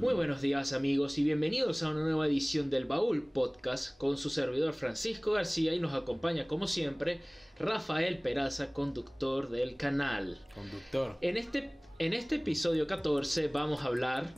Muy buenos días amigos y bienvenidos a una nueva edición del Baúl Podcast con su servidor Francisco García y nos acompaña como siempre Rafael Peraza, conductor del canal. Conductor. En este, en este episodio 14 vamos a hablar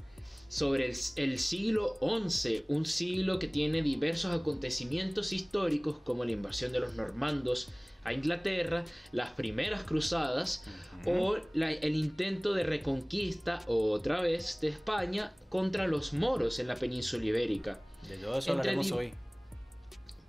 sobre el, el siglo XI, un siglo que tiene diversos acontecimientos históricos como la invasión de los normandos, a Inglaterra, las primeras cruzadas o el intento de reconquista otra vez de España contra los moros en la península ibérica. De todos hablaremos hoy.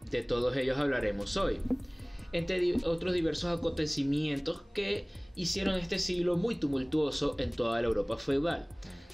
De todos ellos hablaremos hoy. Entre otros diversos acontecimientos que hicieron este siglo muy tumultuoso en toda la Europa feudal.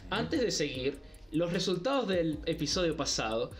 Antes de seguir, los resultados del episodio pasado,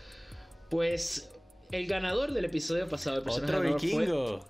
pues el ganador del episodio pasado, el Otro vikingo.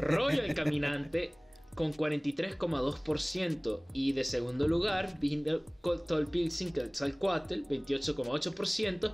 Rollo el Caminante con 43,2% y de segundo lugar vino Tolpilsin Quetzalcoatl 28,8%,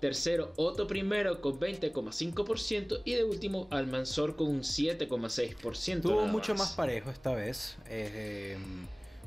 tercero Otto I con 20,5% y de último Almanzor con un 7,6%. Tuvo mucho más. parejo esta vez. Eh,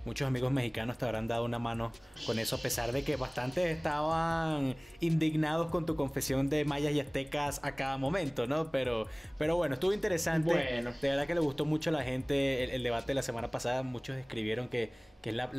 muchos amigos mexicanos te habrán dado una mano con eso, a pesar de que bastantes estaban indignados con tu confesión de mayas y aztecas a cada momento, ¿no? Pero, pero bueno, estuvo interesante. Bueno. De verdad que le gustó mucho a la gente el, debate de la semana pasada. Muchos escribieron que, que es la,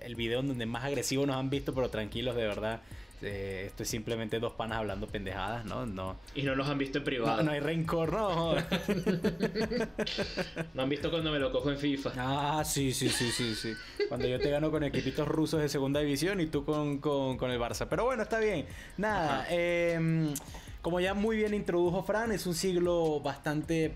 el video donde más agresivo nos han visto, pero tranquilos, de verdad. Eh, esto es simplemente dos panas hablando pendejadas, ¿no? no y no los han visto en privado. No, hay rencor, no. no han visto cuando me lo cojo en FIFA. Ah, sí, sí, sí, sí, sí. Cuando yo te gano con equipitos rusos de segunda división y tú con, con, el Barça. Pero bueno, está bien. Nada, eh, como ya muy bien introdujo Fran, es un siglo bastante,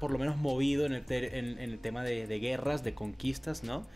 por lo menos, movido en el, en, el tema de, de guerras, de conquistas, ¿no?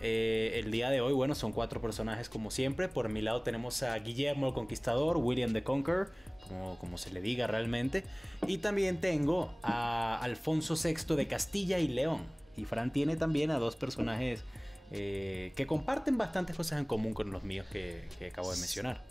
Eh, el día de hoy, bueno, son cuatro personajes como siempre. Por mi lado tenemos a Guillermo el Conquistador, William the Conqueror, como, se le diga realmente. Y también tengo a Alfonso VI de Castilla y León. Y Fran tiene también a dos personajes eh, que comparten bastantes cosas en común con los míos que, que acabo de mencionar.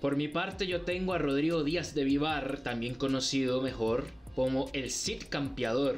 Por mi parte yo tengo a Rodrigo Díaz de Vivar, también conocido mejor como el Cid Campeador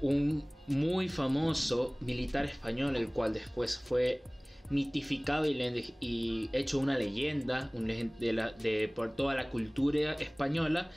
un muy famoso militar español, el cual después fue mitificado y, hecho una leyenda de, por toda la cultura española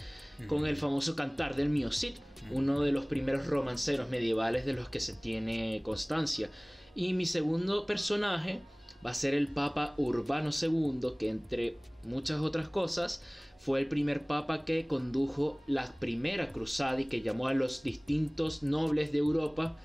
con el famoso cantar del Mio Cid, uno de los primeros romanceros medievales de los que se tiene constancia. Y mi segundo personaje va a ser el Papa Urbano II, que entre muchas otras cosas fue el primer papa que condujo la primera cruzada y que llamó a los distintos nobles de Europa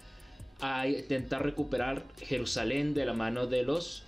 a intentar recuperar Jerusalén de la mano de los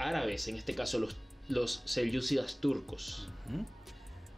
árabes, en este caso los, los selyúcidas turcos.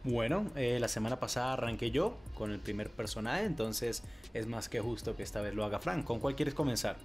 Bueno, eh, la semana pasada arranqué yo con el primer personaje, entonces es más que justo que esta vez lo haga Frank. ¿Con cuál quieres comenzar?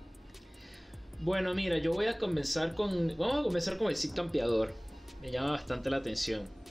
Bueno, mira, yo voy a comenzar con. Vamos a comenzar con el Cid Campeador. Me llama bastante la atención.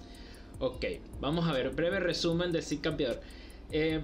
Ok, vamos a ver, breve resumen del Cid Campeador. Eh,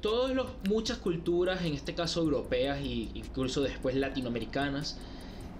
todas las muchas culturas, en este caso europeas e incluso después latinoamericanas,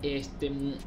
este,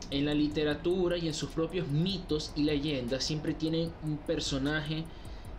en la literatura y en sus propios mitos y leyendas siempre tienen un personaje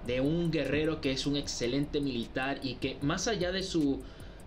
de un guerrero que es un excelente militar y que más allá de, su,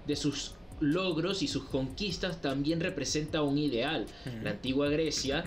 de sus logros y sus conquistas también representa un ideal. La antigua Grecia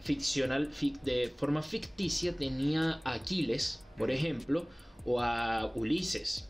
ficcional, de forma ficticia, tenía a Aquiles, por ejemplo, o a Ulises,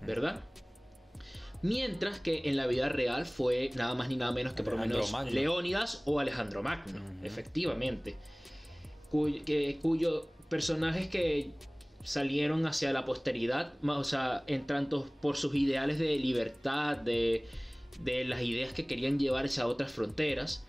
¿verdad? Mientras que en la vida real fue nada más ni nada menos que por lo menos Leónidas o Alejandro Magno, efectivamente. Cuyo, personajes que salieron hacia la posteridad, o sea, en tanto por sus ideales de libertad, de, de las ideas que querían llevarse a otras fronteras,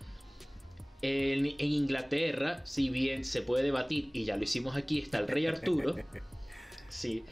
en, Inglaterra, si bien se puede debatir, y ya lo hicimos aquí, está el rey Arturo. sí.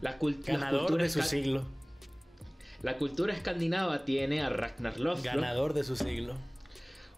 La, Ganador de su siglo. La cultura escandinava tiene a Ragnar Lothbrok. Ganador de su siglo.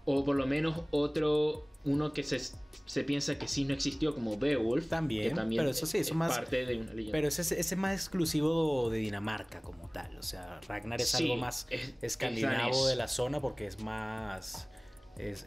O por lo menos otro, uno que se, se piensa que sí no existió como Beowulf. También, pero eso sí, eso es más, parte de una leyenda. Pero ese, ese es más exclusivo de Dinamarca como tal. O sea, Ragnar es algo más escandinavo de la zona porque es más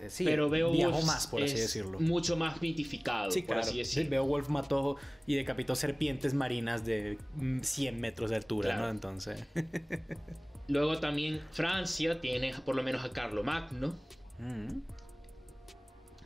sí, pero veo más, por así decirlo. Mucho más mitificado, sí, por así decirlo. Beowulf mató y decapitó serpientes marinas de 100 mm, metros de altura, ¿no? Entonces. Luego también Francia tiene por lo menos a Carlo Magno. Mm.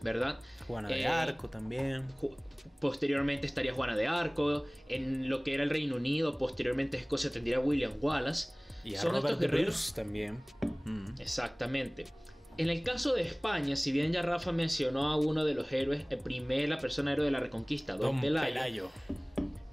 ¿verdad? Juana de Eh, Arco también. Ju- Posteriormente estaría Juana de Arco. En lo que era el Reino Unido, posteriormente Escocia tendría William Wallace. Y a son Robert estos guerreros. Bruce también. Mm. Exactamente. En el caso de España, si bien ya Rafa mencionó a uno de los héroes, el primer, la persona héroe de la reconquista, Don, Don Pelayo, Pelayo.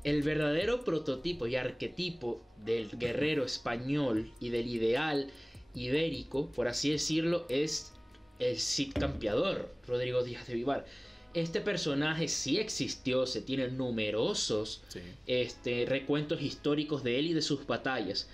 el verdadero prototipo y arquetipo del guerrero español y del ideal ibérico, por así decirlo, es el Cid Campeador, Rodrigo Díaz de Vivar. Este personaje sí existió, se tienen numerosos Sí. este, recuentos históricos de él y de sus batallas.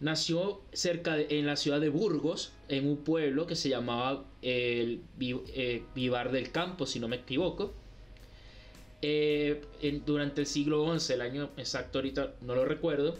Nació cerca de- en la ciudad de Burgos, en un pueblo que se llamaba el eh, Vivar del Campo, si no me equivoco. Eh, en- durante el siglo XI, el año exacto ahorita no lo recuerdo.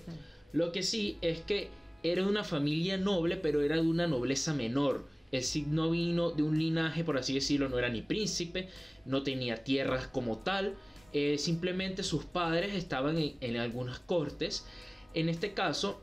Lo que sí es que era de una familia noble, pero era de una nobleza menor. El Cid no vino de un linaje, por así decirlo, no era ni príncipe, no tenía tierras como tal. eh, simplemente sus padres estaban en, en algunas cortes. En este caso,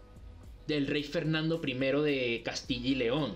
del rey Fernando I de Castilla y León.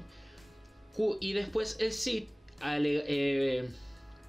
Y después el Cid ale- eh,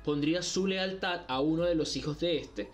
pondría su lealtad a uno de los hijos de este,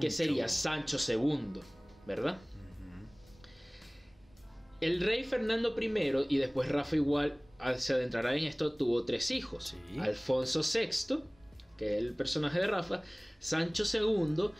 que sería Sancho II, ¿verdad? El rey Fernando I, y después Rafa igual al- se adentrará en esto, tuvo tres hijos. Sí. Alfonso VI, que es el personaje de Rafa, Sancho II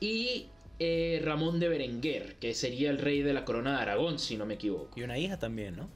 y eh, Ramón de Berenguer, que sería el rey de la corona de Aragón, si no me equivoco. Y una hija también, ¿no?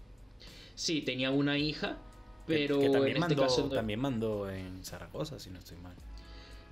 Sí, tenía una hija, pero que, también, en este mandó, caso no- también mandó en Zaragoza, si no estoy mal.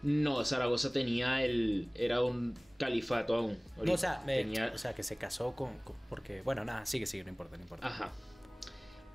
no, Zaragoza tenía el... era un califato aún. No, o sea, me- Tenía- o sea, que se casó con, con- Porque, bueno, nada, sigue, sigue, no importa, no importa. Ajá.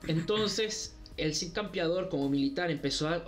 Entonces, el Cid Campeador como militar empezó a...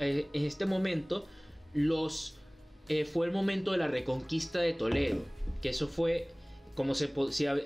eh, en este momento, los... eh, fue el momento de la reconquista de Toledo. Que eso fue, como se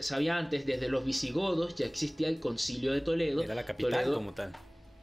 sabía antes, desde los visigodos ya existía el concilio de Toledo. Era la capital Toledo como tal.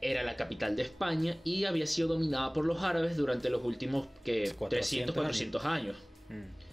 era la capital de España y había sido dominada por los árabes durante los últimos que 300, 400 400 años. Mm.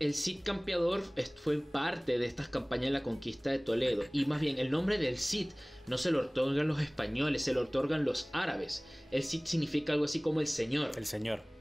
El Cid Campeador fue parte de estas campañas de la conquista de Toledo. Y más bien, el nombre del Cid no se lo otorgan los españoles, se lo otorgan los árabes. El Cid significa algo así como el señor, El señor.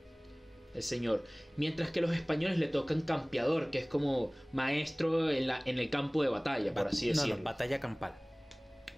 El señor. Mientras que los españoles le tocan campeador, que es como maestro en, la, en el campo de batalla, por así decirlo. no, batalla campal.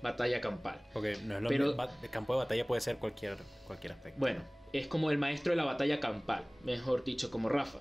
batalla campal. Porque no es lo Pero- mismo. El campo de batalla puede ser cualquier, cualquier aspecto. Bueno, es como el maestro de la batalla campal, mejor dicho, como Rafa.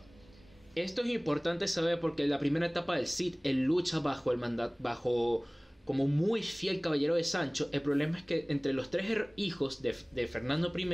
Esto es importante saber porque en la primera etapa del Cid, él lucha bajo el mandato, bajo como muy fiel caballero de Sancho. El problema es que entre los tres hijos de, de Fernando I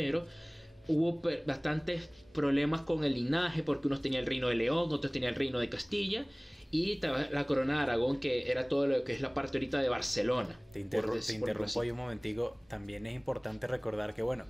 hubo bastantes problemas con el linaje porque unos tenían el reino de León, otros tenían el reino de Castilla y la corona de Aragón que era todo lo que es la parte ahorita de Barcelona. Te, interru- interrumpo ahí un momentico. También es importante recordar que, bueno,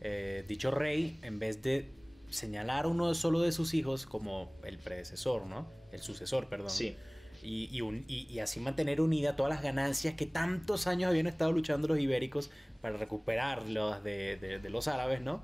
eh, dicho rey, en vez de señalar a uno solo de sus hijos como el predecesor, ¿no? El sucesor, perdón. Sí. Y, y un- y- y así mantener unida todas las ganancias que tantos años habían estado luchando los ibéricos para recuperarlos de, de- de los árabes, ¿no?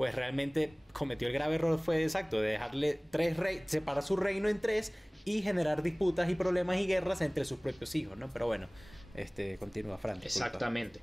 Pues realmente cometió el grave error, fue exacto, de dejarle tres reyes, separar su reino en tres y generar disputas y problemas y guerras entre sus propios hijos, ¿no? Pero bueno, este, continúa, Fran. Exactamente.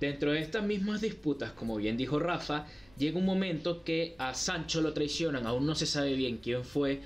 Dentro de estas mismas disputas, como bien dijo Rafa, llega un momento que a Sancho lo traicionan, aún no se sabe bien quién fue,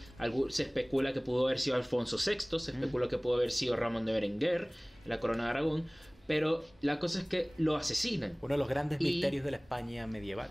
se especula que pudo haber sido Alfonso VI, se especula que pudo haber sido Ramón de Berenguer, la corona de Aragón, pero la cosa es que lo asesinan. Uno de los grandes Y- misterios de la España medieval.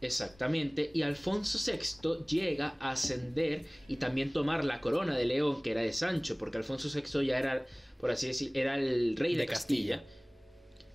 Exactamente, y Alfonso VI llega a ascender y también tomar la corona de León, que era de Sancho, porque Alfonso VI ya era, por así decir, era el rey de, De Castilla. Castilla.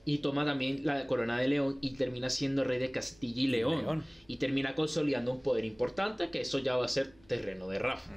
Y toma también la corona de León y termina siendo rey de Castilla y León. León. Y termina consolidando un poder importante, que eso ya va a ser terreno de Rafa.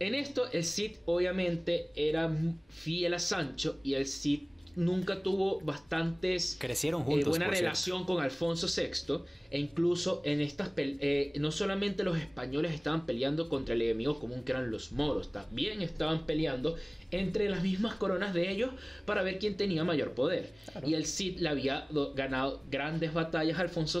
En esto, el Cid obviamente era fiel a Sancho y el Cid nunca tuvo bastantes Crecieron eh, juntos. buena por cierto. relación con Alfonso VI e incluso en estas eh, no solamente los españoles estaban peleando contra el enemigo común que eran los moros, también estaban peleando entre las mismas coronas de ellos para ver quién tenía mayor poder. Claro. Y el Cid le había do- ganado grandes batallas a Alfonso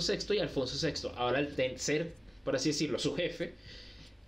VI y Alfonso VI, ahora al ten- ser, por así decirlo, su jefe,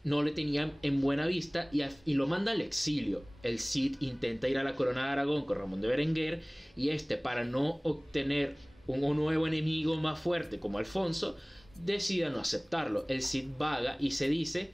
no le tenían en buena vista y, y lo manda al exilio. El Cid intenta ir a la corona de Aragón con Ramón de Berenguer y este, para no obtener un nuevo enemigo más fuerte como Alfonso, decide no aceptarlo. El Cid vaga y se dice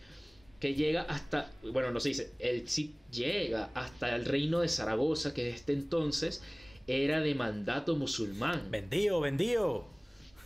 que llega hasta, bueno, no se dice, el Cid llega hasta el reino de Zaragoza, que desde entonces era de mandato musulmán. Vendido, vendido.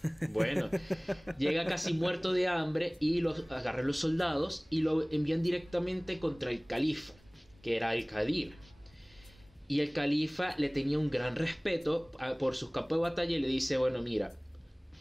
Bueno, llega casi muerto de hambre y lo agarran los soldados y lo envían directamente contra el califa, que era el Kadir. Y el califa le tenía un gran respeto por sus campos de batalla y le dice, bueno, mira,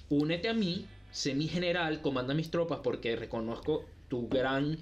únete a mí, sé mi general, comanda mis tropas porque reconozco tu gran...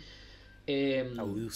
Eh,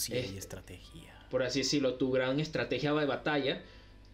y estrategia. Por así decirlo, tu gran estrategia de batalla.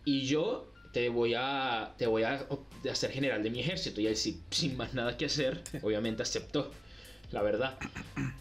Y yo te voy a, te voy a hacer general de mi ejército. Y él, sin más nada que hacer, obviamente aceptó. La verdad.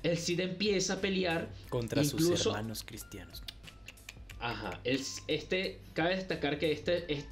El Cid empieza a pelear contra sus hermanos cristianos. Ajá. este, cabe destacar que este,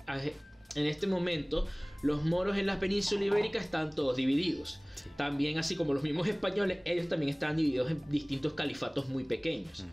en este momento los moros en la península ibérica están todos divididos. También, así como los mismos españoles, ellos también están divididos en distintos califatos muy pequeños.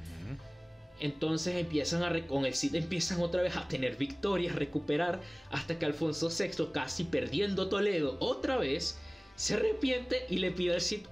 Entonces empiezan a con el Cid empiezan otra vez a tener victorias, recuperar, hasta que Alfonso VI, casi perdiendo Toledo otra vez, se arrepiente y le pide al Cid,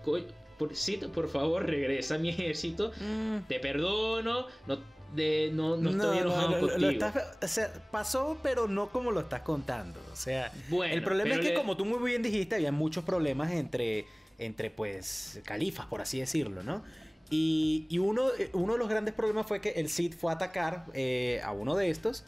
por, Cid, por favor, regresa a mi ejército, mm. te perdono, no, de, no, no, estoy enojado contigo. o sea, pasó, pero no como lo estás contando. O sea, el problema es que, como tú muy bien dijiste, había muchos problemas entre, entre pues, califas, por así decirlo, ¿no? Y, uno, eh, uno de los grandes problemas fue que el Cid fue a atacar eh, a uno de estos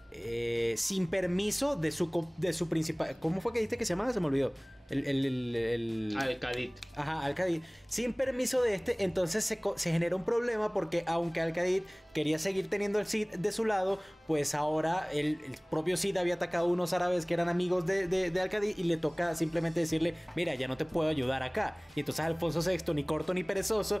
eh, sin permiso de su, de su principal. ¿Cómo fue que dijiste que se llamaba? Se me olvidó. El, el, el, Alcadid. Ajá, Alcadid. Sin permiso de este, entonces se, se genera un problema porque aunque Alcadid quería seguir teniendo el Cid de su lado, pues ahora el, propio Cid había atacado a unos árabes que eran amigos de, de, Alcadid y le toca simplemente decirle, mira, ya no te puedo ayudar acá. Y entonces Alfonso VI, ni corto ni perezoso,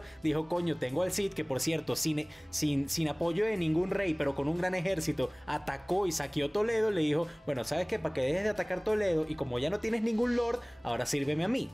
dijo, coño, tengo al Cid, que por cierto, sin, sin, sin apoyo de ningún rey, pero con un gran ejército, atacó y saqueó Toledo, le dijo, bueno, ¿sabes qué? Para que dejes de atacar Toledo y como ya no tienes ningún lord, ahora sírveme a mí.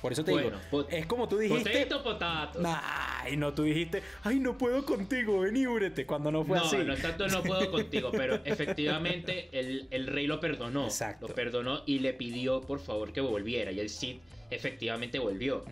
Por eso te digo, es como tú dijiste. Potato, potato. Ay, no, tú dijiste, ay, no puedo contigo, ven y úrete, cuando no fue así. No, no tanto no puedo contigo, pero efectivamente el, rey lo perdonó. Exacto. Lo perdonó y le pidió, por favor, que volviera. Y el Cid efectivamente volvió.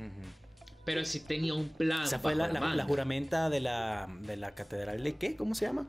Pero el Cid tenía un plan. Esa fue la, la, juramenta de la, de la catedral de qué? ¿Cómo se llama?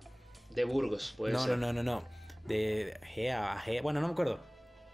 De Burgos, puede no, ser. No, no, no, no. De Gea, Gea, bueno, no me acuerdo.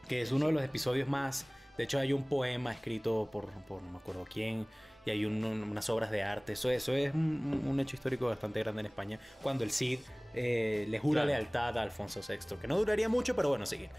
Que es uno de los episodios más de hecho, hay un poema escrito por, por no me acuerdo quién, y hay unas obras de arte. Eso, eso es un, hecho histórico bastante grande en España, cuando el Cid eh, le jura lealtad a Alfonso VI, que no duraría mucho, pero bueno, sigue.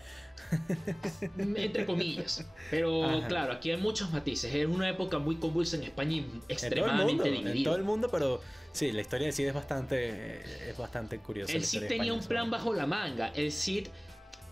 Entre comillas. Pero claro, aquí hay muchos matices. Es una época muy convulsa en España y extremadamente dividida. En todo el mundo, pero sí, la historia del Cid es bastante, es bastante curiosa. El Cid tenía un plan bajo la manga. El Cid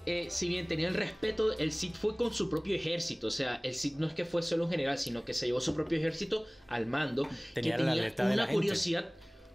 eh, si bien tenía el respeto, el Cid fue con su propio ejército. O sea, el Cid no es que fue solo un general, sino que se llevó su propio ejército al mando. Tenía, que tenía una curiosidad,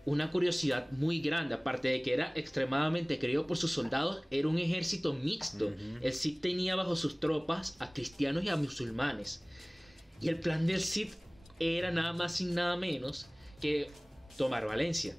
una curiosidad muy grande. Aparte de que era extremadamente querido por sus soldados, era un ejército mixto. El Cid tenía bajo sus tropas a cristianos y a musulmanes. Y el plan del Cid era nada más y nada menos que tomar Valencia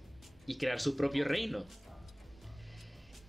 y crear su propio reino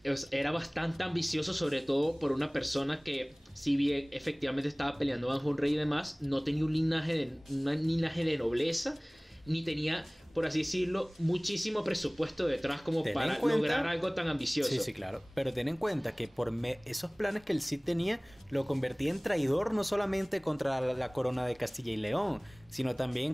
era bastante ambicioso, sobre todo por una persona que, si bien efectivamente estaba peleando bajo un rey y demás, no tenía un linaje de, un linaje de nobleza, ni tenía por así decirlo, muchísimo presupuesto detrás como para lograr algo tan ambicioso. Sí, sí, claro. Pero ten en cuenta que por esos planes que el Cid tenía, lo convertía en traidor no solamente contra la corona de Castilla y León, sino también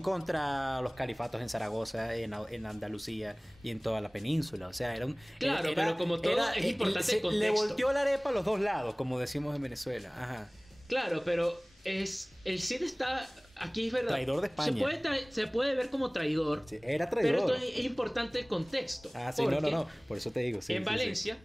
contra los califatos en Zaragoza, en, Andalucía y en toda la península. O sea, era un. Claro, pero como todo es importante el Le volteó la arepa a los dos lados, como decimos en Venezuela. Ajá. Claro, pero es. El Cid está aquí es verdad. Traidor de España. Se puede, se puede ver como traidor. era traidor. Pero es, importante el contexto. Ah, sí, no, no, no. Por eso te digo. en Valencia,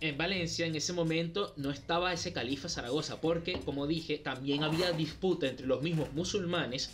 en Valencia, en ese momento, no estaba ese califa Zaragoza, porque, como dije, también había disputa entre los mismos musulmanes.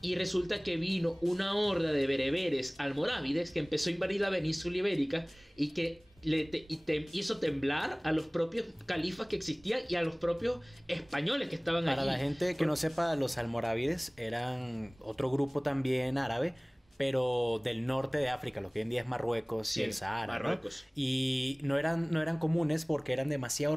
Y resulta que vino una horda de bereberes almorávides que empezó a invadir la península ibérica y que le y te hizo temblar a los propios califas que existían y a los propios españoles que estaban Para la gente que no sepa, los almorávides eran otro grupo también árabe, pero del norte de África, lo que hoy en día es Marruecos y el Sahara. Marruecos. Y no eran, no eran comunes porque eran demasiado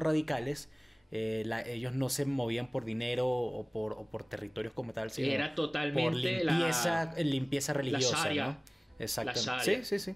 radicales. eh, ellos no se movían por dinero o por, o por territorios como tal, sino era totalmente por limpieza, la, limpieza religiosa, ¿no? Exacto. Sí, sí, sí.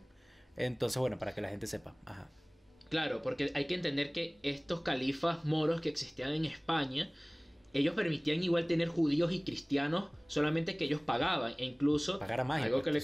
Entonces, bueno, para que la gente sepa. Ajá. Claro, porque hay que entender que estos califas moros que existían en España, ellos permitían igual tener judíos y cristianos, solamente que ellos pagaban, e incluso Pagar más algo que le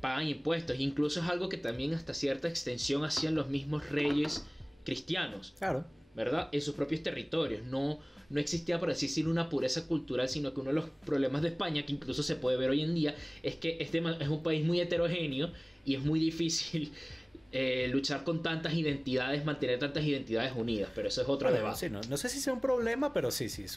pagan impuestos, incluso es algo que también hasta cierta extensión hacían los mismos reyes cristianos. Claro. ¿Verdad? En sus propios territorios. No, no existía, por así decirlo, una pureza cultural, sino que uno de los problemas de España, que incluso se puede ver hoy en día, es que este es un país muy heterogéneo y es muy difícil eh, luchar con tantas identidades, mantener tantas identidades unidas, pero eso es otro debate. no, no, sé si sea un problema, pero sí, sí, es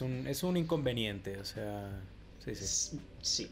un, es un inconveniente, o sea, sí, sí. Sí.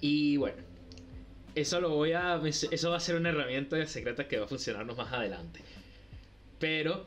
Y bueno, eso lo voy a, eso va a ser una herramienta secreta que va a funcionarnos más adelante. Pero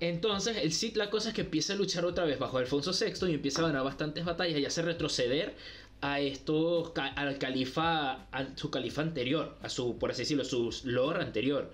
entonces el Cid la cosa es que empieza a luchar otra vez bajo Alfonso VI y empieza a ganar bastantes batallas y hace retroceder a estos al califa a su califa anterior a su por así decirlo su lord anterior.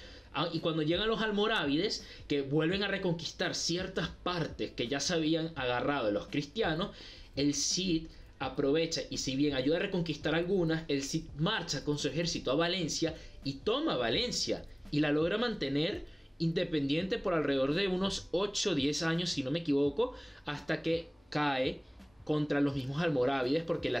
Ah, y cuando llegan los almorávides que vuelven a reconquistar ciertas partes que ya se habían agarrado de los cristianos el Cid aprovecha y si bien ayuda a reconquistar algunas el Cid marcha con su ejército a Valencia y toma Valencia y la logra mantener independiente por alrededor de unos 8 o 10 años si no me equivoco hasta que cae contra los mismos almorávides porque la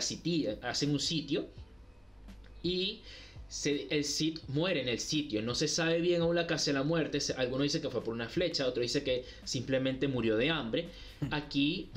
sitía, hacen un sitio y el Cid muere en el sitio. No se sabe bien aún la causa de la muerte. Alguno dice que fue por una flecha, otro dice que simplemente murió de hambre. Aquí,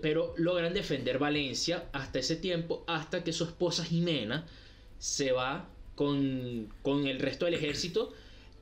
pero logran defender Valencia hasta ese tiempo, hasta que su esposa Jimena se va con, con el resto del ejército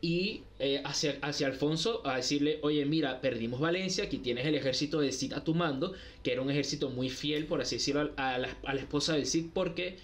y eh, hacia, hacia Alfonso a decirle, oye, mira, perdimos Valencia, aquí tienes el ejército del Cid a tu mando, que era un ejército muy fiel, por así decirlo, a la, a la esposa del Cid, porque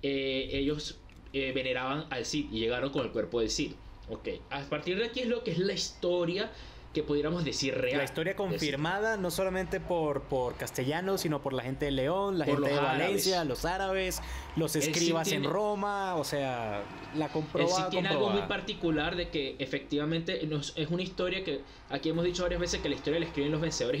eh, ellos eh, veneraban al Cid y llegaron con el cuerpo del Cid. Ok, a partir de aquí es lo que es la historia que pudiéramos decir real. La historia confirmada no solamente por, por castellanos, sino por la gente de León, la gente de Valencia, los árabes, los escribas en Roma, o sea, la comprobada. sí tiene algo muy particular de que efectivamente es una historia que aquí hemos dicho varias veces que la historia la escriben los vencedores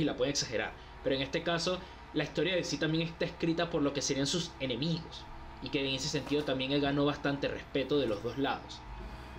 y la pueden exagerar, pero en este caso la historia de sí también está escrita por lo que serían sus enemigos y que en ese sentido también él ganó bastante respeto de los dos lados.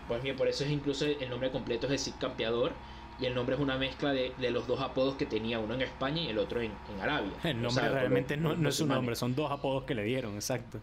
Pues bien, por eso es incluso el nombre completo es Cid Campeador y el nombre es una mezcla de, los dos apodos que tenía uno en España y el otro en, Arabia. El nombre realmente no, no es un nombre, son dos apodos que le dieron, exacto.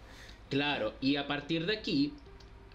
Claro, y a partir de aquí,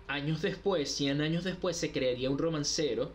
años después, 100 años después, se crearía un romancero,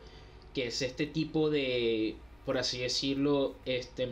que es este tipo de, por así decirlo, este,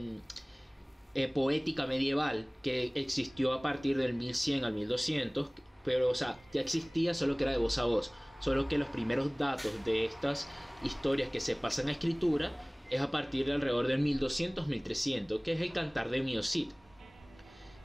eh, poética medieval que existió a partir del 1100 al 1200, pero o sea, ya existía, solo que era de voz a voz, solo que los primeros datos de estas historias que se pasan a escritura es a partir de alrededor del 1200-1300, que es el cantar de Miocid,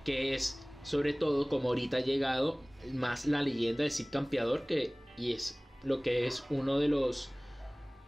que es sobre todo como ahorita ha llegado más la leyenda del Cid Campeador, que y es lo que es uno de los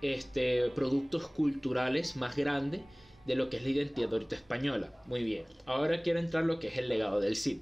este, productos culturales más grandes de lo que es la identidad ahorita española. Muy bien, ahora quiero entrar lo que es el legado del Cid.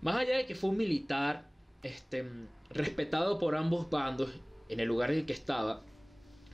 Más allá de que fue un militar este, respetado por ambos bandos en el lugar en el que estaba,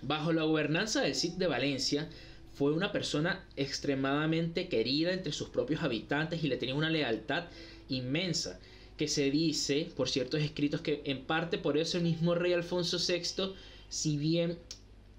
Bajo la gobernanza del Cid de Valencia, fue una persona extremadamente querida entre sus propios habitantes y le tenía una lealtad inmensa, que se dice por ciertos escritos que en parte por eso el mismo rey Alfonso VI, si bien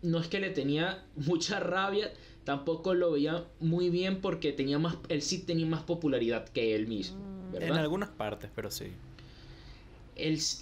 no es que le tenía mucha rabia, tampoco lo veía muy bien porque tenía más, el Cid tenía más popularidad que él mismo. Mm. En algunas partes, pero sí.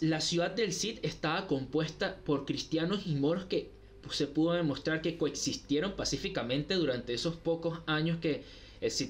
la ciudad del Cid estaba compuesta por cristianos y moros que se pudo demostrar que coexistieron pacíficamente durante esos pocos años que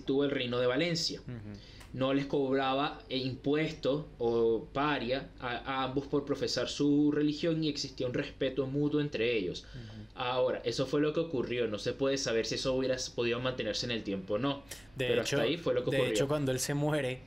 tuvo el reino de Valencia. No les cobraba eh, impuestos o paria a, ambos por profesar su religión y existía un respeto mutuo entre ellos. Ahora, eso fue lo que ocurrió. No se puede saber si eso hubiera podido mantenerse en el tiempo o no. De pero hecho, hasta ahí fue lo que ocurrió. De hecho, cuando él se muere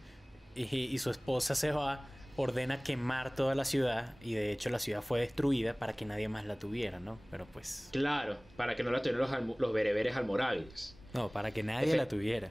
y su esposa se va, ordena quemar toda la ciudad y de hecho la ciudad fue destruida para que nadie más la tuviera, ¿no? Pero pues... Claro, para que no la tuvieran los, los bereberes almorávides. No, para que nadie la tuviera.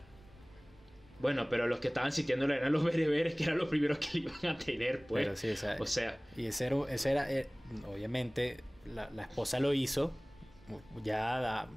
Bueno, pero los que estaban sitiándola eran los bereberes, que eran los primeros que iban a tener, pues. Pero sí, o sea... Y ese era, ese era eh, obviamente, la, la, esposa lo hizo, ya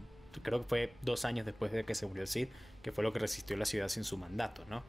creo que fue dos años después de que se murió el Cid, que fue lo que resistió la ciudad sin su mandato, ¿no?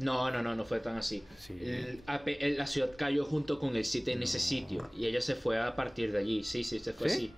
No, no, no, no fue tan así. la ciudad cayó junto con el Cid en ese sitio y ella se fue a partir de allí. Sí, sí, se fue así.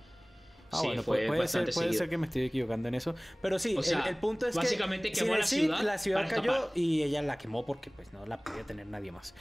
Ah, sí, bueno, fue puede, ser, puede ser, que me estoy equivocando en eso. Pero sí, el, punto es básicamente que quemó la ciudad. La ciudad cayó y ella la quemó porque pues no la podía tener nadie más.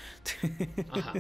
Ajá.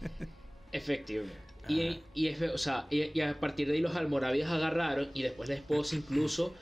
Efectivamente. Y, y, o sea, y, a partir de ahí los almorávides agarraron y después la esposa incluso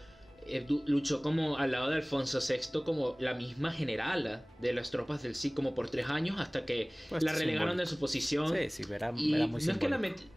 luchó como al lado de Alfonso VI como la misma generala de las tropas del sí como por tres años hasta que pues la relegaron de su posición. Sí, sí, era, y no es que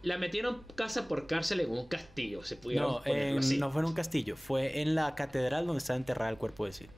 la, metieron casa por cárcel en un castillo, se pudieron no, no fue en un castillo, fue en la catedral donde está enterrado el cuerpo del Cid.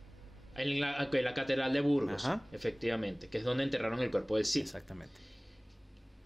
En la, la catedral de Burgos, efectivamente, que es donde enterraron el cuerpo del Cid. Exactamente.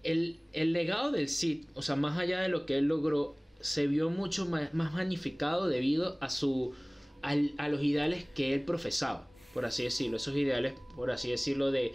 El, el legado del Cid, o sea, más allá de lo que él logró, se vio mucho más, magnificado debido a su a los ideales que él profesaba, por así decirlo, esos ideales, por así decirlo, de,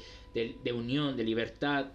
unión, de libertad,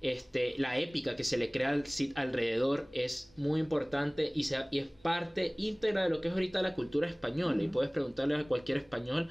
este, la épica que se le crea al alrededor es muy importante y, y, es parte íntegra de lo que es ahorita la cultura española. Y puedes preguntarle a cualquier español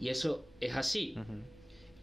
y eso es así.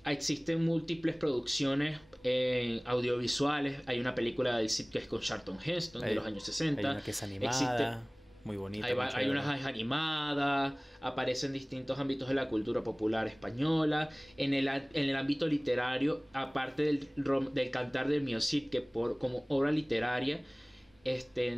Existen múltiples producciones en audiovisuales. Hay una película del Cid que es con Charlton Heston de los años 60. Hay una que es animada, muy bonita. Hay, hay unas animadas, aparece en distintos ámbitos de la cultura popular española. En el, en el ámbito literario, aparte del, del cantar del Miocid, que por, como obra literaria, este,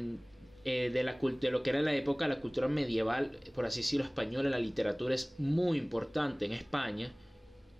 eh, de, la, de lo que era la época, la cultura medieval, por así decirlo, española, la literatura es muy importante en España,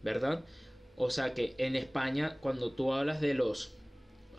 ¿verdad? O sea que en España, cuando tú hablas de los,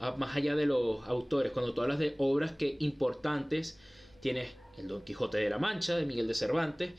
ah, más allá de los autores, cuando tú hablas de obras que importantes, tienes el Don Quijote de la Mancha de Miguel de Cervantes,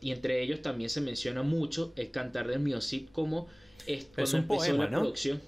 y entre ellos también se menciona mucho el Cantar del Miocid como es, un poema, la producción.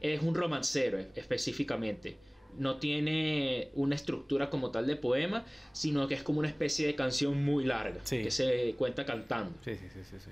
Es un romancero específicamente. No tiene una estructura como tal de poema, sino que es como una especie de canción muy larga que se cuenta cantando. Sí, sí, sí, sí.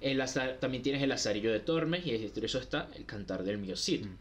El también tienes el Lazarillo de Tormes y entre eso está el Cantar del Miocid. Mm.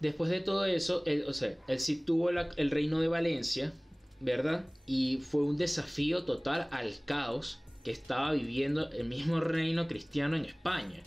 Después de todo eso, el, o sea, él sí tuvo el reino de Valencia, ¿verdad? Y fue un desafío total al caos que estaba viviendo el mismo reino cristiano en España.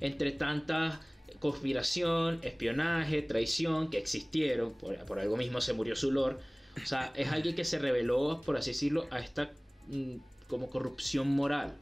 Entre tanta conspiración, espionaje, traición que existieron, por, algo mismo se murió su lord. O sea, es alguien que se reveló, por así decirlo, a esta mm, como corrupción moral.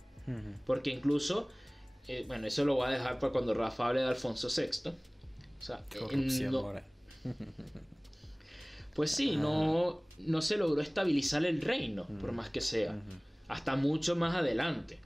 Porque incluso, eh, bueno, eso lo voy a dejar para cuando Rafa hable de Alfonso VI. O sea, corrupción moral. Pues sí, no, no se logró estabilizar el reino, por más que sea, hasta mucho más adelante.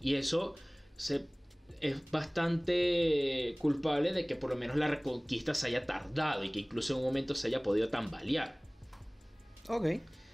Y eso se, es bastante culpable de que por lo menos la reconquista se haya tardado y que incluso en un momento se haya podido tambalear. Ok,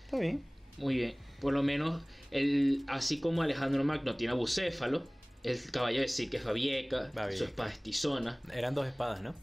está bien. Muy bien. Por lo menos, el, así como Alejandro Magno tiene a Bucéfalo, el caballo de sí que es Babieca, su espada es Tizona. Eran dos espadas, ¿no?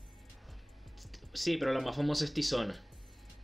Sí, pero la más famosa es Tizona.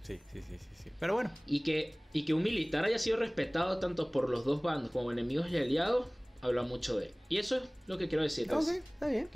Sí, sí, sí, sí, Pero bueno. Y que, y que un militar haya sido respetado tanto por los dos bandos como enemigos y aliados, habla mucho de él. Y eso es lo que quiero decir. Ok, está bien.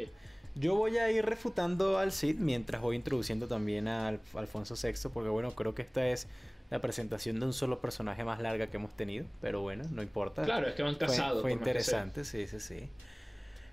Yo voy a ir refutando al Cid mientras voy introduciendo también a Alfonso VI, porque bueno, creo que esta es la presentación de un solo personaje más larga que hemos tenido, pero bueno, no importa. Claro, es que van casados. Fue, fue interesante, sí, sí, sí.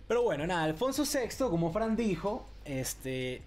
Pero bueno, nada, Alfonso VI, como Fran dijo, este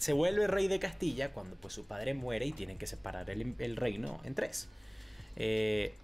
se vuelve rey de Castilla cuando pues su padre muere y tienen que separar el, reino en tres. Eh,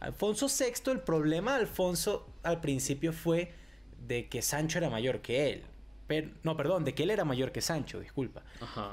Alfonso VI, el problema de Alfonso al principio fue de que Sancho era mayor que él. Pero, no, perdón, de que él era mayor que Sancho, disculpa.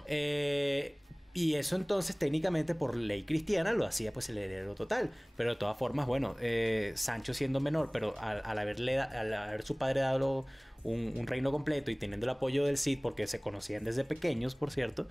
Eh, y eso entonces técnicamente por ley cristiana lo hacía pues el heredero total. Pero de todas formas, bueno, eh, Sancho siendo menor, pero al, haberle, al haber su padre dado un, reino completo y teniendo el apoyo del Cid, porque se conocían desde pequeños, por cierto,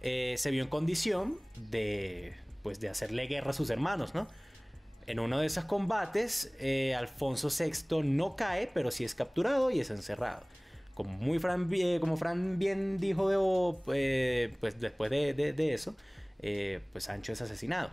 eh, se vio en condición de, pues, de hacerle guerra a sus hermanos, ¿no? En uno de esos combates, eh, Alfonso VI no cae, pero sí es capturado y es encerrado. Como, muy Fran, como Fran bien dijo, eh, pues después de, de eso, pues Sancho es asesinado.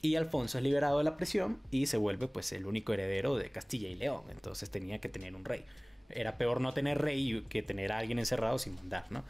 Y Alfonso es liberado de la prisión y se vuelve pues el único heredero de Castilla y León. Entonces tenía que tener un rey era peor no tener rey que tener a alguien encerrado sin mandar, ¿no?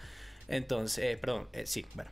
Entonces, eh, perdón, eh, sí, bueno,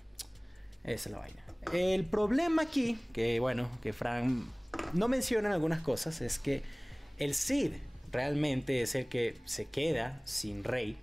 esa es la vaina. El problema aquí, que bueno, que Fran no menciona en algunas cosas, es que el Cid realmente es el que se queda sin rey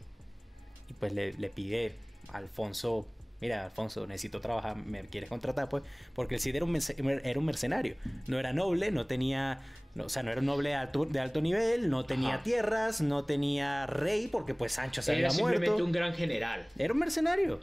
y pues le, pide a Alfonso, mira Alfonso, necesito trabajar, ¿me quieres contratar? Pues porque el Cid era un, era un mercenario, no era noble, no tenía, o sea, no era un noble de alto, de alto nivel, no tenía tierras, no tenía rey porque pues Sancho se era había muerto. Era simplemente un gran general. Era un mercenario.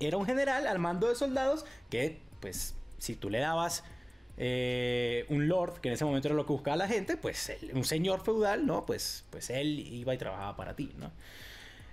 Era un general al mando de soldados que pues si tú le dabas eh, un lord, que en ese momento era lo que buscaba la gente, pues un señor feudal, ¿no? Pues, pues él iba y trabajaba para ti, ¿no?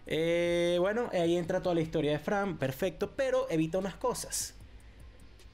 Eh, bueno, ahí entra toda la historia de Fran, perfecto, pero evita unas cosas.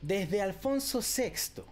Desde Alfonso VI,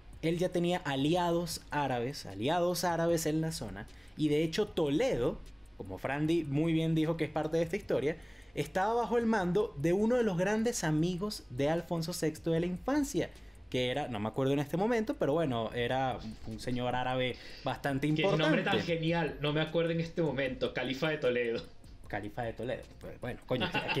él ya tenía aliados árabes, aliados árabes en la zona, y de hecho Toledo, como Frandy muy bien dijo que es parte de esta historia, estaba bajo el mando de uno de los grandes amigos de Alfonso VI de la infancia, que era, no me acuerdo en este momento, pero bueno, era un señor árabe bastante importante. Qué nombre tan genial, no me acuerdo en este momento, Califa de Toledo. Califa de Toledo. Pues, bueno, coño, aquí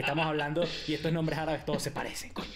estamos hablando y estos nombres árabes todos se parecen, coño.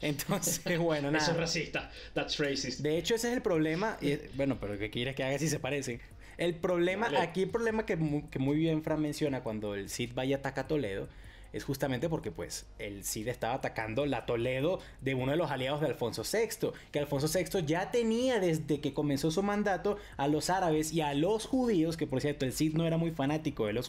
Entonces, bueno, nada. Eso es racista. That's racist. De hecho, ese es el problema. Y, bueno, pero ¿qué quieres que haga si se parecen? El problema, aquí el problema que, que muy bien Fran menciona cuando el Cid vaya a atacar a Toledo es justamente porque pues el Cid estaba atacando la Toledo de uno de los aliados de Alfonso VI, que Alfonso VI ya tenía desde que comenzó su mandato a los árabes y a los judíos, que por cierto el Cid no era muy fanático de los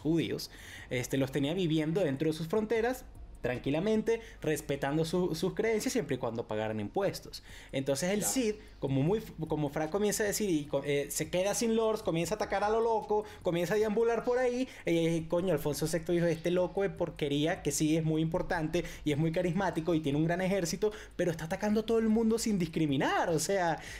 judíos, este, los tenía viviendo dentro de sus fronteras tranquilamente, respetando sus creencias siempre y cuando pagaran impuestos. Entonces el Cid, como, muy, como Frank comienza a decir, eh, se queda sin lords, comienza a atacar a lo loco, comienza a deambular por ahí, y coño, Alfonso VI dijo, este loco de porquería, que sí es muy importante y es muy carismático y tiene un gran ejército, pero está atacando a todo el mundo sin discriminar, o sea,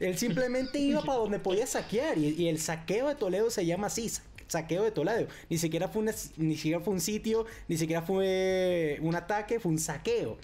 él simplemente iba para donde podía saquear, y, y el saqueo de Toledo se llama así, saqueo de Toledo. Ni siquiera fue, ni siquiera fue un sitio, ni siquiera fue un ataque, fue un saqueo.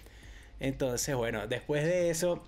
Entonces, bueno, después de eso,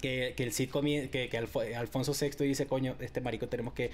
que, el Cid que, que Alfonso VI dice, coño, este marico tenemos que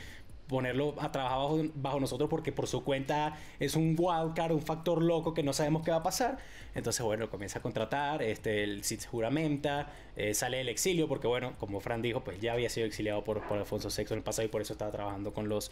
ponerlo a trabajar bajo, nosotros porque por su cuenta es un wildcard, un factor loco que no sabemos qué va a pasar. Entonces, bueno, comienza a contratar, este, el Cid juramenta, eh, sale del exilio porque, bueno, como Fran dijo, pues ya había sido exiliado por, por Alfonso VI en el pasado y por eso estaba trabajando con los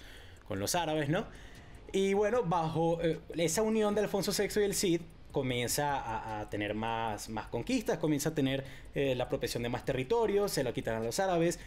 con los árabes, ¿no? Y bueno, bajo eh, esa unión de Alfonso VI y el Cid, comienza a, tener más, más conquistas, comienza a tener eh, la protección de más territorios, se lo quitan a los árabes,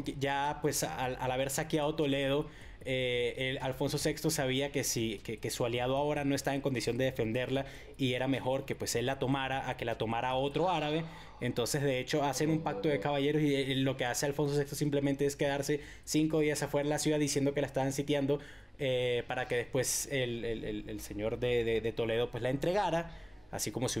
ya pues al, haber saqueado Toledo, eh, el Alfonso VI sabía que, si, que, su aliado ahora no estaba en condición de defenderla y era mejor que pues él la tomara a que la tomara otro árabe. Entonces de hecho hacen un pacto de caballeros y eh, lo que hace Alfonso VI simplemente es quedarse cinco días afuera de la ciudad diciendo que la estaban sitiando eh, para que después el, señor de, Toledo pues la entregara, así como si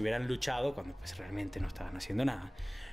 hubieran luchado cuando pues realmente no estaban haciendo nada.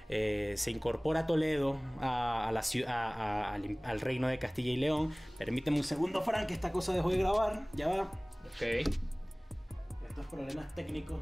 Eh, se incorpora Toledo a, la, al, reino de Castilla y León. Permíteme un segundo, Frank, que esta cosa dejó de grabar. Ya va. Ok. Estos problemas técnicos.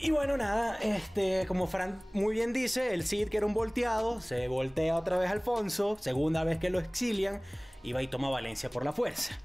Y bueno, nada, este, como Frank muy bien dice, el Cid que era un volteado, se voltea otra vez Alfonso, segunda vez que lo exilian, y va y toma Valencia por la fuerza,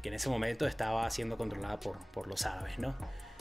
que en ese momento estaba siendo controlada por, por los árabes, ¿no?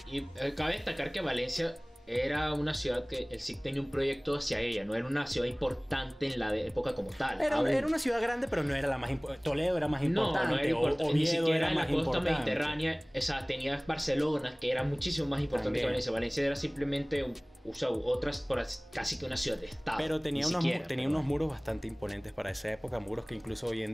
Y eh, cabe destacar que Valencia era una ciudad que el SIC tenía un proyecto hacia ella, no era una ciudad importante en la época como tal. Era, una ciudad grande, pero no era la más importante. Toledo era más importante. No, no era o, ni siquiera en la costa mediterránea. O tenía Barcelona, que era muchísimo más importante que Valencia. Valencia era simplemente o otras casi que una ciudad de estado. Pero tenía, unos, tenía unos muros bastante imponentes para esa época, muros que incluso hoy en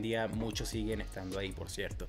día muchos siguen estando ahí, por cierto,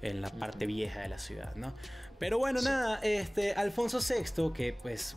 en la parte vieja de la ciudad, ¿no? Pero bueno, nada, este Alfonso VI, que pues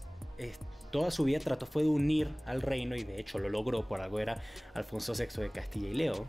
toda su vida trató fue de unir al reino y de hecho lo logró, por algo era Alfonso VI de Castilla y León.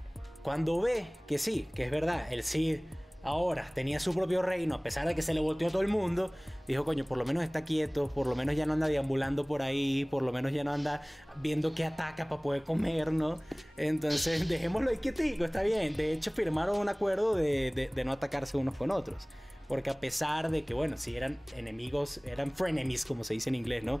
Cuando ve que sí, que es verdad, el Cid ahora tenía su propio reino, a pesar de que se le volteó todo el mundo, dijo, coño, por lo menos está quieto, por lo menos ya no anda deambulando por ahí, por lo menos ya no anda viendo qué ataca para poder comer, ¿no? Entonces, dejémoslo ahí quietico, está bien. De hecho, firmaron un acuerdo de no atacarse unos con otros porque a pesar de que, bueno, si eran enemigos, eran frenemies, como se dice en inglés, ¿no?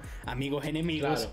Amigos enemigos,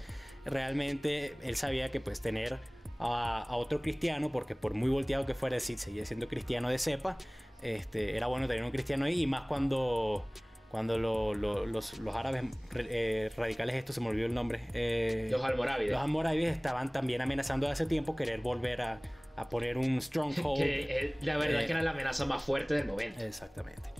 realmente él sabía que pues tener a, otro cristiano, porque por muy volteado que fuera, decir, seguía siendo cristiano de cepa, este, era bueno tener un cristiano ahí, y más cuando cuando los, los, árabes eh, radicales, esto se me olvidó el nombre. Eh, los almorávides. Los almorávides estaban también amenazando hace tiempo querer volver a, a poner un stronghold. que, la verdad es que era la amenaza más fuerte del momento. Exactamente.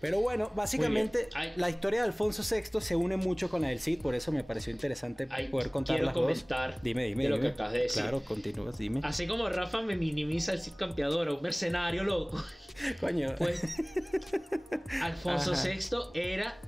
Pero bueno, básicamente la historia de Alfonso VI se une mucho con la del Cid, por eso me pareció interesante poder contar las comentar Dime, dime. De lo que acabas de decir. Claro, continúas, dime. Así como Rafa me minimiza el Cid campeador, un mercenario loco. Coño. Pues Alfonso VI era,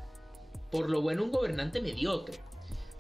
por lo bueno, un gobernante mediocre.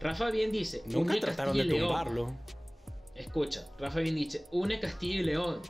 Rafa bien dice, nunca trataron de tumbarlo. Escucha, Rafa bien dice, une Castilla y León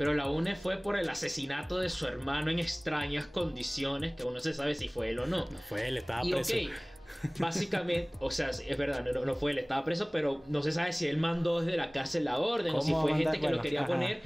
pero la UNE fue por el asesinato de su hermano en extrañas condiciones, que uno se sabe si fue él o no. No fue él, estaba y, preso. básicamente, o sea, es verdad, no, fue él, estaba preso, pero no se sabe si él mandó desde la cárcel la orden o si fue gente que lo quería poner.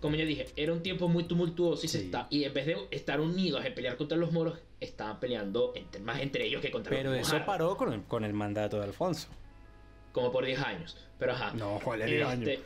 Como yo dije, era un tiempo muy tumultuoso y, se está, y en vez de estar unidos en pelear contra los moros, estaban peleando más entre ellos que contra pero los Pero eso paró con el, con el mandato de Alfonso. Como por 10 años. Pero ajá. No, ¿cuál es 10 años?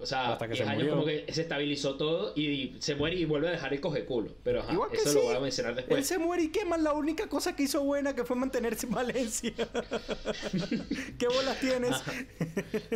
O sea, Hasta que se años como que se estabilizó todo y, se muere y vuelve a dejar el coge culo. Pero ajá, eso lo voy a mencionar después. Él se muere y quema la única cosa que hizo buena que fue mantenerse en Valencia. ¿Qué bolas tienes?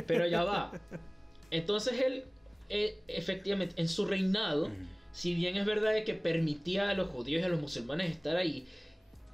Pero ya va. Entonces él, eh, efectivamente, en su reinado, si bien es verdad que permitía a los judíos y a los musulmanes estar ahí,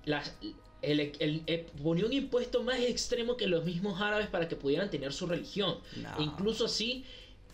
las, el, ponía un impuesto más extremo que los mismos árabes para que pudieran tener su religión. E incluso así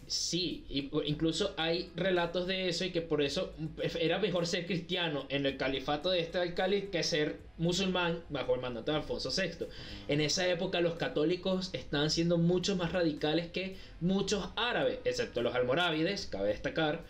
Sí, incluso hay relatos de eso y que por eso era mejor ser cristiano en el califato de este alcalde que ser musulmán bajo el mandato de Alfonso VI. En esa época los católicos estaban siendo mucho más radicales que muchos árabes, excepto los almorávides, cabe destacar,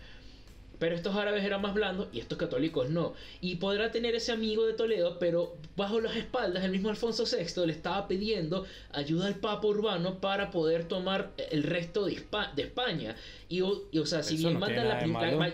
pero estos árabes eran más blandos y estos católicos no. Y podrá tener ese amigo de Toledo, pero bajo las espaldas el mismo Alfonso VI le estaba pidiendo ayuda al Papa Urbano para poder tomar el resto de, España. Y, o sea, si bien mandan la,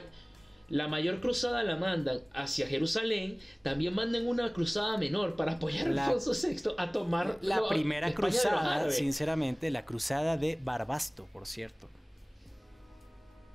la, mayor cruzada la mandan hacia Jerusalén, también mandan una cruzada menor para apoyar a Alfonso VI a tomar la primera cruzada, sinceramente, la cruzada de Barbasto, por cierto.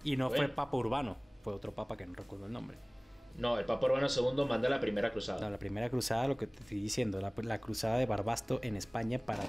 Y no fue Papa Urbano fue otro papa que no recuerdo el nombre. No, el Papa Urbano II manda la primera cruzada. No, la primera cruzada, lo que te estoy diciendo, la, cruzada de Barbasto en España para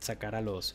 sacar a los,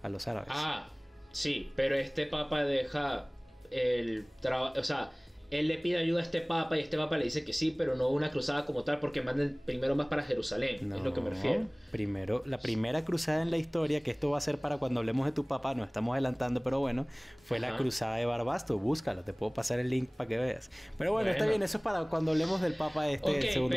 a los árabes. Ah, sí, pero este papa deja el trabajo, o sea, él le pide ayuda a este papa y este papa le dice que sí, pero no una cruzada como tal porque manden primero más para Jerusalén, es lo que me refiero. Primero, la primera cruzada en la historia, que esto va a ser para cuando hablemos de tu papá, nos estamos adelantando, pero bueno, fue la cruzada de Barbasto, búscalo, te puedo pasar el link para que veas. Pero bueno, está bien, eso es para cuando hablemos del papa este segundo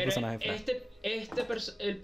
personaje. Este, este,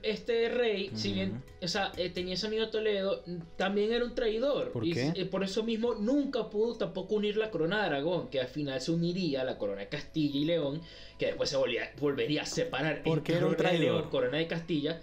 este rey, si bien, o sea, eh, tenía ese amigo Toledo, también era un traidor. ¿Por y, qué? por eso mismo nunca pudo tampoco unir la corona de Aragón, que al final se uniría a la corona de Castilla y León, que después se volvería a separar. porque era un traidor? corona de Castilla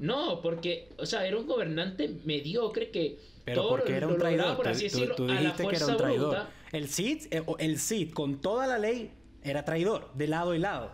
no, porque, o sea, era un gobernante mediocre que. Pero porque era un traidor. Por así tú, tú, dijiste que era un traidor. el Cid, eh, el Cid, con toda la ley, era traidor, de lado y lado.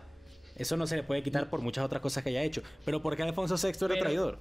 Eso no se le puede quitar por muchas otras cosas que haya hecho. Pero ¿por qué Alfonso VI era traidor?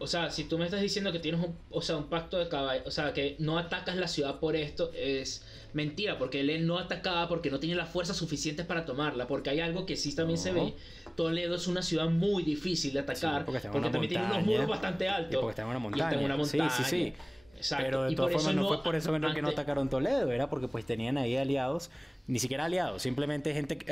O sea, si tú me estás diciendo que tienes un, o sea, un pacto de caballo, o sea, que no atacas la ciudad por esto, es mentira, porque él no atacaba porque no tiene las fuerzas suficientes para tomarla, porque hay algo que sí también se ve. Toledo es una ciudad muy difícil de atacar, porque, también tiene unos muros bastante altos. porque está en una montaña. Sí, sí, sí. Exacto. Pero de todas formas no, fue por eso que no atacaron Toledo, era porque pues tenían ahí aliados, ni siquiera aliados, simplemente gente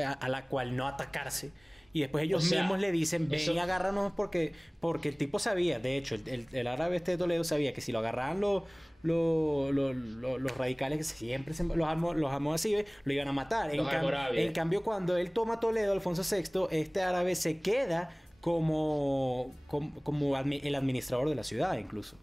a la cual no atacarse y después ellos mismos le dicen, ven y agárranos porque, porque el tipo sabía, de hecho, el, el, árabe este de Toledo sabía que si lo agarraban los, los, radicales que siempre los, amo, los lo iban a matar. En, cambio, cuando él toma Toledo, Alfonso VI, este árabe se queda como, como, como el administrador de la ciudad incluso.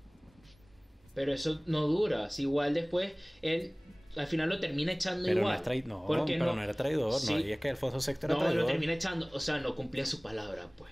Pero eso no dura. Si igual después él al final lo termina echando igual. No, porque pero no, era traidor, no, y es que Alfonso VI era no, lo termina echando, o sea, no cumplía su palabra, pues.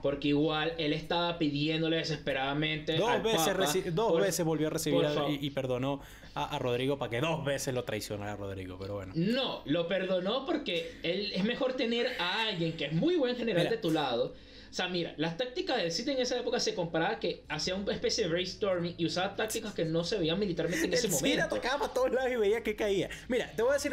Porque igual él estaba pidiéndole desesperadamente. Dos, veces, dos veces volvió a recibir y, perdonó a, Rodrigo para que dos veces lo traicionara a Rodrigo, pero bueno. No, lo perdonó porque él, es mejor tener a alguien que es muy buen general de tu lado O sea, mira, las tácticas del Cid en esa época se comparaba que hacía una especie de brainstorming y usaba tácticas que no se veían militarmente en ese el momento. Cid atacaba para todos lados y veía que caía. Mira, te voy a decir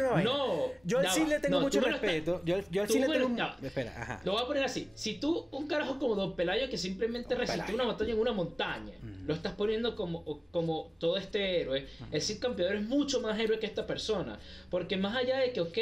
una vaina. No, yo al Cid le tengo No, mucho respeto. Yo, yo al Cid le tengo. va. Espera, ajá. Lo voy a poner así. Si tú, un carajo como Don Pelayo que simplemente Don resistió Pelayo. una batalla en una montaña, lo estás poniendo como, como todo este héroe, el Cid Campeador es mucho más héroe que esta persona. Porque más allá de que, ok,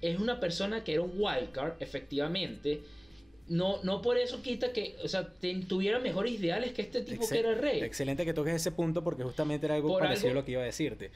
es una persona que era un wildcard, efectivamente, no, no por eso quita que, o sea, ten- tuviera mejores ideales que este tipo Excel- que era el rey. Excelente que toques ese punto porque justamente era algo Por parecido algo- a lo que iba a decirte.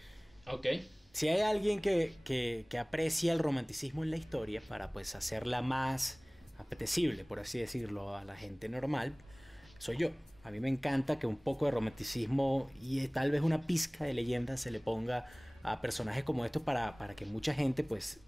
Ok. Si hay alguien que, que, que aprecia el romanticismo en la historia para pues hacerla más apetecible, por así decirlo, a la gente normal, soy yo. A mí me encanta que un poco de romanticismo y eh, tal vez una pizca de leyenda se le ponga a personajes como estos para, para que mucha gente pues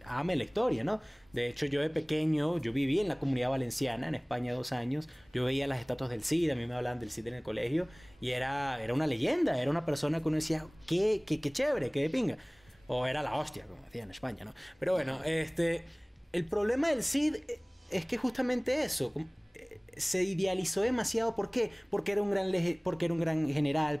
ame la historia, ¿no? De hecho, yo de pequeño, yo viví en la comunidad valenciana, en España, dos años. Yo veía las estatuas del Cid, a mí me hablaban del Cid en el colegio. Y era, era una leyenda, era una persona que uno decía, qué, qué, qué chévere, qué de pinga. O era la hostia, como decían en España, ¿no? Pero bueno, este, el problema del Cid eh, es que justamente eso, eh, se idealizó demasiado. ¿Por qué? Porque era un gran porque era un gran general,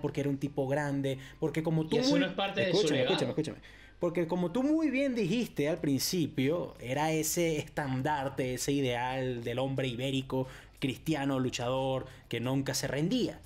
porque era un tipo grande, porque como tú Y eso no es parte de su legado. escúchame, escúchame. Porque como tú muy bien dijiste al principio, era ese estandarte, ese ideal del hombre ibérico, cristiano, luchador, que nunca se rendía.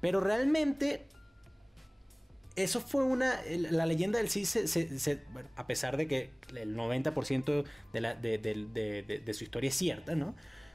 Pero realmente eso fue una. La leyenda del Cid, se, a pesar de que el 90% de, la, de- de- de su historia es cierta, ¿no?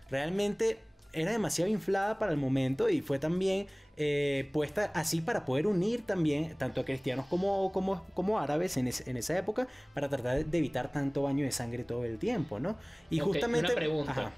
Realmente era demasiado inflada para el momento y fue también eh, puesta así para poder unir también tanto a cristianos como, como, como árabes en, es- en esa época para tratar de evitar tanto baño de sangre todo el tiempo, ¿no? Y justamente. Una pregunta. Ajá.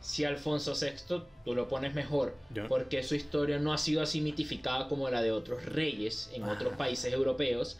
Si Alfonso VI tú lo pones mejor, Yo- porque su historia no ha sido así mitificada como la de otros reyes en Ajá. otros países europeos,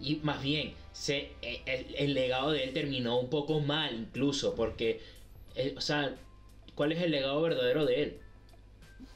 y más bien se, eh, el, el legado de él terminó un poco mal incluso, porque, eh, o sea, ¿cuál es el legado verdadero de él?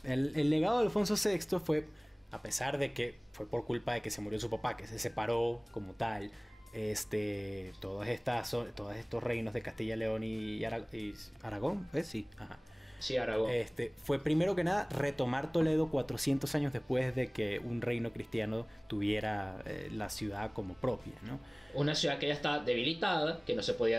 El, el legado de Alfonso VI fue, a pesar de que fue por culpa de que se murió su papá, que se separó como tal, este, todas estas, todos estos reinos de Castilla, León y, Ara- y Aragón, ¿eh? sí, ajá. Sí, Aragón. Este, fue primero que nada retomar Toledo 400 años después de que un reino cristiano tuviera eh, la ciudad como propia, ¿no? Una ciudad que ya está debilitada, que no se podía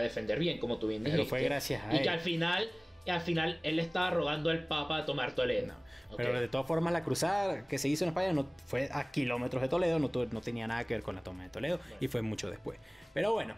defender bien, como tú bien Pero dijiste. fue gracias a Y él. que al final, y al final él le estaba rogando al Papa a tomar Toledo. No. Pero de todas formas, la cruzada que se hizo en España no fue a kilómetros de Toledo, no, no tenía nada que ver con la toma de Toledo y fue mucho después. Pero bueno,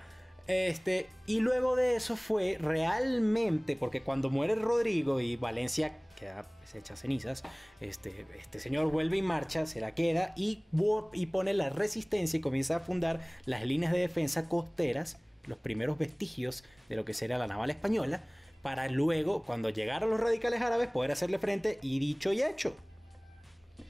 este, y luego de eso fue realmente, porque cuando muere Rodrigo y Valencia queda pues, hecha cenizas, este, este señor vuelve y marcha, se la queda y, y pone la resistencia y comienza a fundar las líneas de defensa costeras, los primeros vestigios de lo que sería la naval española, para luego, cuando llegaron los radicales árabes, poder hacerle frente y dicho y hecho.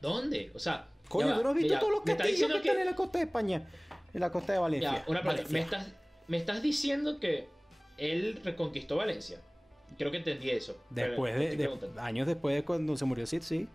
¿Dónde? O sea, Coño, va, ¿tú no has visto ya, todos los castillos que están en la costa de España? En la costa de Valencia. Ya, una. Valencia. ¿Me estás, me estás diciendo que él reconquistó Valencia? Creo que entendí eso. Después de, años después de cuando se murió Sid, sí.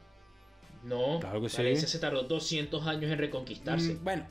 No, Claro que sí. Valencia se tardó 200 años en reconquistarse. Mm, bueno,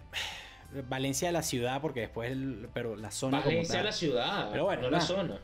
Valencia la ciudad, porque después, el- pero la zona Valencia la ciudad, Pero bueno, no la zona.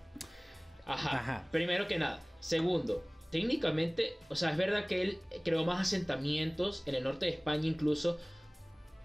Ajá. Ajá. Primero que nada. Segundo, técnicamente, o sea, es verdad que él creó más asentamientos en el norte de España incluso.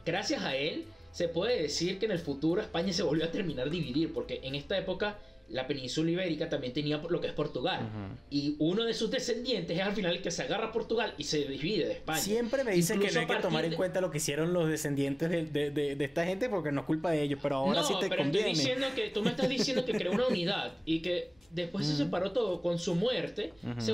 Gracias a él, se puede decir que en el futuro España se volvió a terminar dividir, porque en esta época la península ibérica también tenía lo que es Portugal. Ujú. Y uno de sus descendientes es al final el que se agarra a Portugal y se divide de España. Siempre me dicen que Incluso no hay que tomar en de- cuenta lo que hicieron los descendientes de, de- de- de esta gente porque no es culpa de ellos, pero ahora no, sí te pero conviene. estoy diciendo que tú me estás diciendo que creó una unidad y que después se separó todo con su muerte, se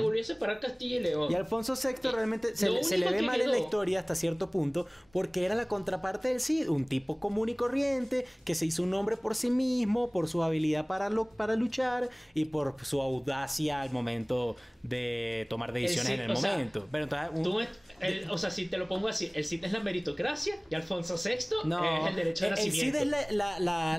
volvió a separar Castilla y León. Y Alfonso VI realmente se, le- se le ve mal en la historia hasta cierto punto porque era la contraparte del Cid, un tipo común y corriente que se hizo un nombre por sí mismo, por su habilidad para, lo, para luchar y por su audacia al momento de tomar decisiones Cid, en el sea, momento. Pero entonces, un- Tú me- el- o sea, si te lo pongo así, el Cid es la meritocracia y Alfonso VI es el derecho de el- el Cid nacimiento. es la, la- la-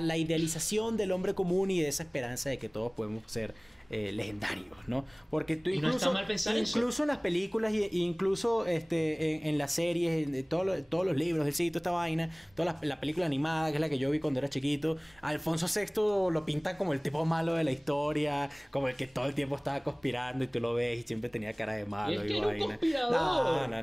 la idealización del hombre común y de esa esperanza de que todos podemos ser eh, legendarios, ¿no? Porque tú Y no incluso, está mal pensar eso. incluso en las películas y, y incluso este, en, en las series, en todo lo- todos los libros, el sitio, esta vaina, toda la, la película animada, que es la que yo vi cuando era chiquito, Alfonso VI lo pintan como el tipo malo de la historia, como el que todo el tiempo estaba conspirando y tú lo ves y siempre tenía cara de malo y, vaina. No, no, no, no,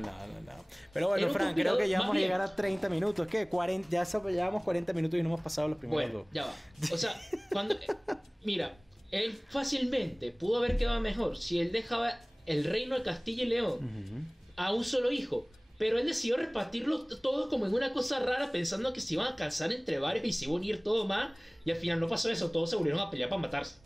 no. Pero bueno, Fran, creo que ya vamos a llegar a 30 minutos. ¿Qué? 40, ya llevamos 40 minutos y no hemos pasado los primeros Bueno, dos. ya va. O sea, cuando. Mira, él fácilmente pudo haber quedado mejor si él dejaba el reino de Castilla y León a un solo hijo. Pero él decidió repartirlo todo como en una cosa rara, pensando que se iban a cansar entre varios y se iba a unir todo más. Y al final no pasó eso, todos se volvieron a pelear para matarse.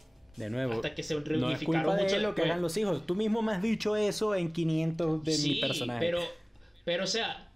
De nuevo, Hasta que se no es reunificaron culpa de él lo que hagan los hijos. Tú mismo me has dicho eso en 500 de mi personaje. Pero, pero o sea,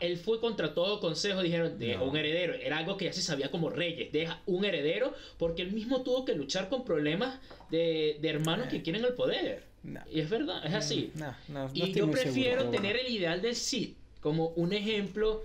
él fue contra todo consejo. Dijeron, deja No. un heredero. Era algo que ya se sabía como reyes. Deja un heredero porque él mismo tuvo que luchar con problemas de, de hermanos Eh. que quieren el poder. No. Y es verdad, es así. No, y yo seguro, prefiero tener el ideal del Cid como un ejemplo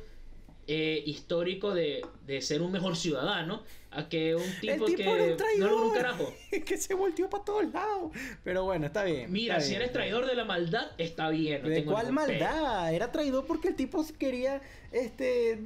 eh, histórico de, de ser un mejor ciudadano a que un tipo, el tipo era un que traidor. no logró un carajo. que se volteó para todos lados. Pero bueno, está bien. Mira, está si bien. eres traidor de la maldad, está bien. no ¿De cuál maldad? Era traidor porque el tipo quería este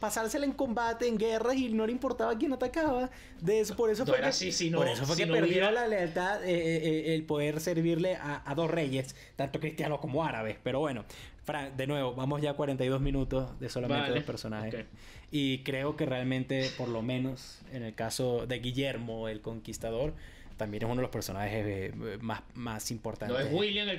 pasársela en combate, en guerras y no le importaba quién atacaba. De eso, por eso No fue era que, así, si no- por eso fue si que no perdió hubiera- la lealtad, eh, eh, eh, el poder servirle a, a dos reyes, tanto cristianos como árabes. Pero bueno, Fran, de nuevo, vamos ya a 42 minutos de solamente Vale, dos personajes. Y creo que realmente, por lo menos en el caso de Guillermo el Conquistador, también es uno de los personajes eh, más, más importantes. No es William el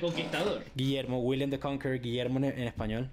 Conquistador. Guillermo, William the Conqueror, Guillermo en, en español.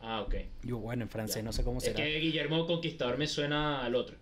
Ah, ok. Yo, bueno, en francés Ya. no sé cómo Es será. que Guillermo Conquistador me suena al otro.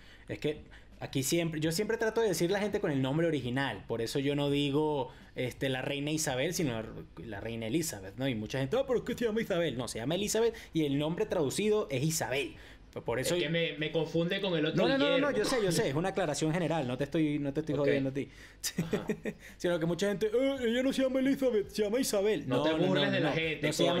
Es que aquí siempre, yo siempre trato de decir la gente con el nombre original, por eso yo no digo este, la reina Isabel, sino la, la reina Elizabeth, ¿no? Y mucha gente, oh, pero ¿qué se llama Isabel? No, se llama Elizabeth y el nombre traducido es Isabel. Pues Por eso... es que me, me confunde con el otro No, no, no, no, yo sé, yo sé, es una aclaración general, no te estoy, no te estoy jodiendo a ti. Sino que mucha gente, "Eh, ella no se llama Elizabeth, se llama Isabel. No te burles de la gente, No se llama.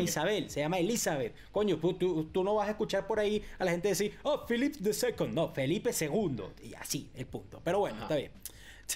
Isabel, se llama Elizabeth. Coño, tú, tú, tú no vas a escuchar por ahí a la gente decir, oh, Philip II. No, Felipe II. Y así, el punto. Pero bueno, Ajá. está bien.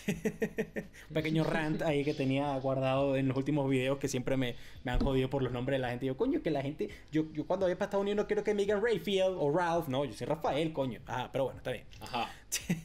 Un pequeño rant ahí que tenía guardado en los últimos videos que siempre me, me han jodido por los nombres de la gente. Yo, coño, que la gente. Yo, yo cuando voy para Estados Unidos no quiero que me digan Rayfield o Ralph. No, yo soy Rafael, coño. Ajá, pero bueno, está bien. Ajá.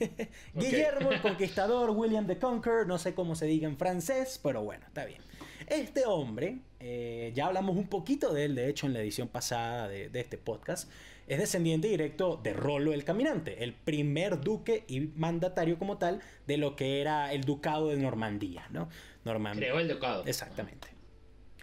Guillermo el Conquistador, William the Conqueror, no sé cómo se diga en francés, pero bueno, está bien. Este hombre, eh, ya hablamos un poquito de él, de hecho, en la edición pasada de, de este podcast, es descendiente directo de Rollo el Caminante, el primer duque y mandatario como tal de lo que era el ducado de Normandía, ¿no? Normandía. Creo el ducado. Exactamente.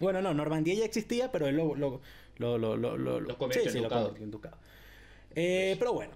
Bueno, no, Normandía ya existía, pero él lo, lo, lo, lo, lo, lo- Lo convirtió en ducado. convirtió en ducado. Eh, pero bueno,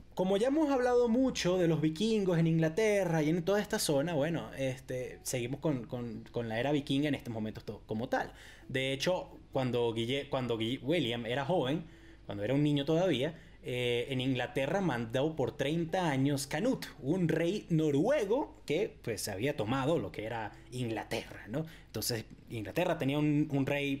como ya hemos hablado mucho de los vikingos en Inglaterra y en toda esta zona, bueno, este, seguimos con, con- con la era vikinga en estos momentos to- como tal. De hecho, cuando, Guille- cuando William era joven, cuando era un niño todavía, eh, en Inglaterra mandó por 30 años Canut, un rey noruego que pues había tomado lo que era Inglaterra, ¿no? Entonces Inglaterra tenía un, rey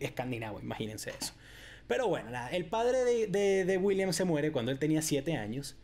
escandinavo, imagínense eso. Pero bueno, el padre de William se muere cuando él tenía 7 años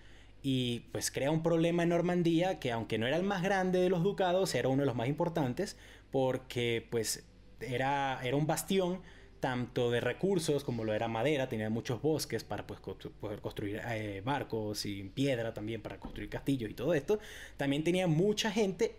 y pues crea un problema en Normandía que aunque no era el más grande de los ducados, era uno de los más importantes porque pues era, era un bastión tanto de recursos como lo era madera, tenía muchos bosques para pues, poder construir eh, barcos y piedra también para construir castillos y todo esto. También tenía mucha gente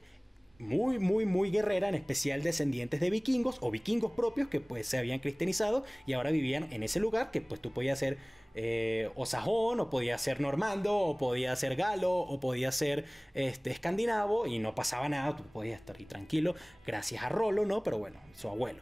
muy, muy, muy guerrera, en especial descendientes de vikingos o vikingos propios que pues se habían cristianizado y ahora vivían en ese lugar que pues tú podías ser eh, o sajón, o podías ser normando, o podías ser galo, o podías ser este, escandinavo y no pasaba nada, tú podías estar ahí tranquilo, gracias a Rolo, ¿no? Pero bueno, su abuelo.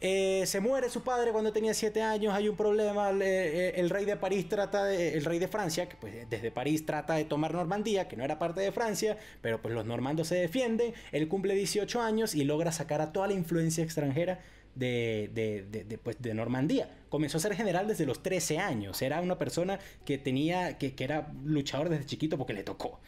Eh, se muere su padre cuando tenía 7 años, hay un problema, el, eh, el rey de París trata de, el rey de Francia, que pues desde París trata de tomar Normandía, que no era parte de Francia, pero pues los normandos se defienden, él cumple 18 años y logra sacar a toda la influencia extranjera de, de, de, de, pues, de Normandía. Comenzó a ser general desde los 13 años, era una persona que tenía, que, que era luchador desde chiquito porque le tocó.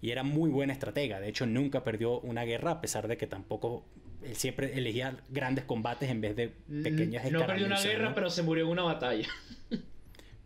Y era muy buena estratega, de hecho nunca perdió una guerra a pesar de que tampoco él siempre elegía grandes combates en vez de pequeñas No perdió una escaramuzas, guerra, ¿no? pero se murió en una batalla.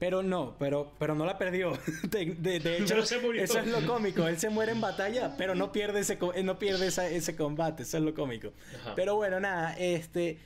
Pero no, pero, pero no la perdió. De, hecho, eso es lo cómico. Él se muere en batalla, pero no pierde ese, no pierde ese combate. Eso es lo cómico. Pero bueno, nada, este...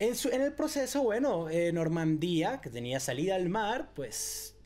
En, en el proceso, bueno, eh, Normandía, que tenía salida al mar, pues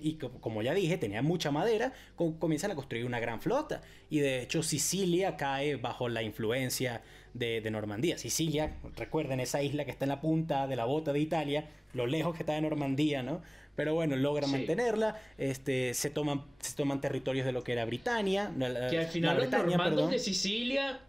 y como ya dije, tenía mucha madera, comienzan a construir una gran flota. Y de hecho Sicilia cae bajo la influencia de, Normandía. Sicilia, recuerden esa isla que está en la punta de la bota de Italia, lo lejos que está de Normandía, ¿no? Pero bueno, logran mantenerla, este, se, toman, se toman territorios de lo que era Britania. que al final los normandos de Sicilia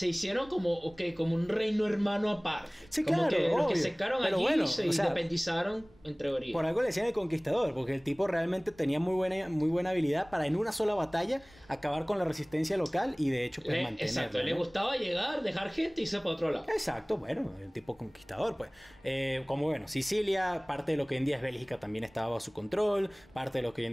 se hicieron como, okay, como un reino hermano aparte. Sí, como claro, que los que secaron allí bueno, se independizaron en teoría. Por algo le decían el conquistador, porque el tipo realmente tenía muy buena, muy buena habilidad para en una sola batalla acabar con la resistencia local y de hecho pues le, Exacto, le gustaba llegar, dejar gente y irse para otro lado. Exacto, bueno, el tipo conquistador, pues. Eh, como bueno, Sicilia, parte de lo que hoy en día es Bélgica también estaba bajo su control, parte de lo que hoy en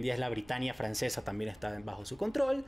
día es la Britania francesa también está bajo su control.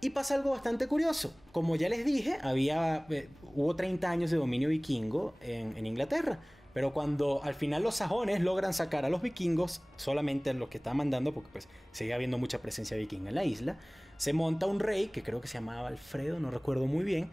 Y pasa algo bastante curioso. Como ya les dije, había, eh, hubo 30 años de dominio vikingo en, Inglaterra. Pero cuando al final los sajones logran sacar a los vikingos, solamente los que estaban mandando, porque pues seguía habiendo mucha presencia vikinga en la isla, se monta un rey que creo que se llamaba Alfredo, no recuerdo muy bien.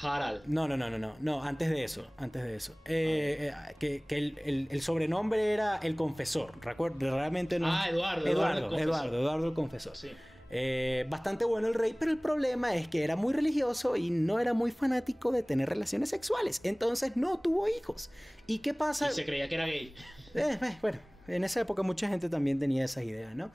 Harald. No, no, no, no, no, no, antes de eso, antes de eso. Eh, eh, que, que el, el, sobrenombre era el confesor, recuerdo, realmente no. Ah, Eduardo. Eduardo, Eduardo, Eduardo, el confesor. Sí. Eh, bastante bueno el rey, pero el problema es que era muy religioso y no era muy fanático de tener relaciones sexuales. Entonces no tuvo hijos. ¿Y qué pasa? Y se creía que era gay. Eh, eh, bueno, en esa época mucha gente también tenía esas ideas, ¿no?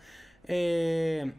¿Qué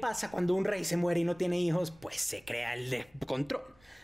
pasa cuando un rey se muere y no tiene hijos? Pues se crea el descontrol.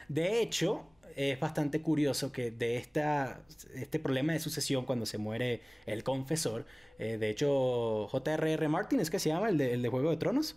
De hecho, es bastante curioso que de esta, este problema de sucesión cuando se muere el confesor, eh, de hecho J.R.R. Martin es que se llama el de, el de Juego de Tronos.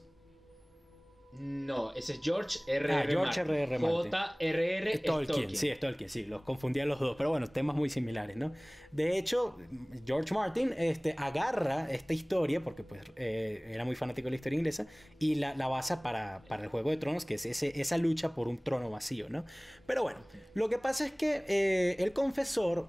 No, ese es George R. Ah, George R. R. J.R.R. Tolkien. Sí, es Tolkien, sí, los confundía los dos, pero bueno, temas muy similares, ¿no? De hecho, George Martin este, agarra esta historia, porque pues eh, era muy fanático de la historia inglesa, y la, la basa para, para, el Juego de Tronos, que es ese, esa lucha por un trono vacío, ¿no? Pero bueno, lo que pasa es que eh, el confesor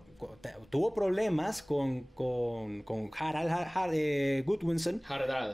tuvo problemas con, con, con Harald, eh, Goodwinson,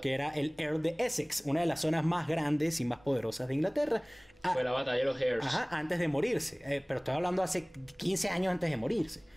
que era el heir de Essex, una de las zonas más grandes y más poderosas de Inglaterra. Fue la batalla de los heirs. Ajá, antes de morirse. pero estoy hablando hace 15 años antes de morirse.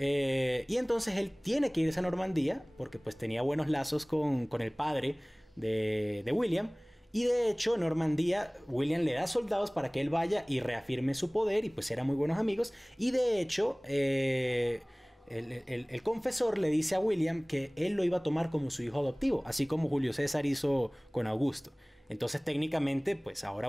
Eh, y entonces él tiene que irse a Normandía, porque pues tenía buenos lazos con, con el padre de, de, William. Y de hecho, Normandía, William le da soldados para que él vaya y reafirme su poder, y pues eran muy buenos amigos. Y de hecho, eh, el, el, el, confesor le dice a William que él lo iba a tomar como su hijo adoptivo, así como Julio César hizo con Augusto. Entonces técnicamente, pues ahora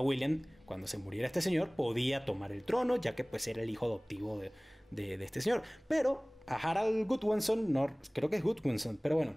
William, cuando se muriera este señor, podía tomar el trono, ya que pues era el hijo adoptivo de, de, este señor. Pero a Harald Goodwinson, no, creo que es Goodwinson, pero bueno,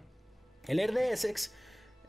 el heir de Essex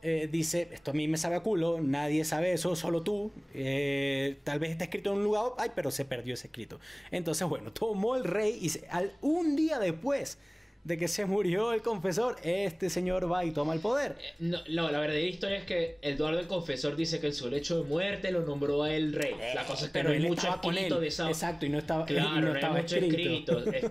eh, dice, esto a mí me sabe a culo, nadie sabe eso, solo tú, eh, tal vez está escrito en un lugar, ay, pero se perdió ese escrito. Entonces, bueno, tomó el rey y al, un día después de que se murió el confesor, este señor va y toma el poder. Eh, no, la verdadera historia es que Eduardo el confesor dice que en su lecho de muerte lo nombró a él rey. la cosa es que no hay mucho escrito de esa... Exacto, y no estaba, claro, no, estaba escrito. Es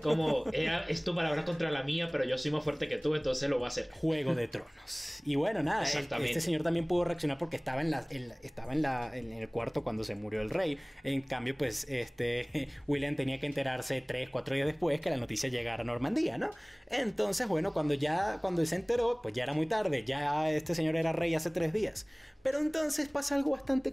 como, es tu palabra contra la mía, pero yo soy más fuerte que tú, entonces lo va a hacer. Juego de Tronos. Y bueno, nada, este señor también pudo reaccionar porque estaba en la, estaba en la en el cuarto cuando se murió el rey. En cambio, pues este William tenía que enterarse tres, cuatro días después que la noticia llegara a Normandía, ¿no? Entonces, bueno, cuando ya cuando se enteró, pues ya era muy tarde, ya este señor era rey hace tres días. Pero entonces pasa algo bastante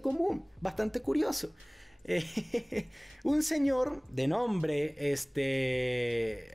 común, bastante curioso. un señor de nombre, este,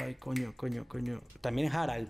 ay, coño, coño, coño, también Harald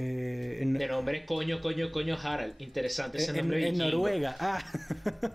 eh, de nombre coño, coño, coño Harald. Interesante ese nombre. En, Noruega. Ah.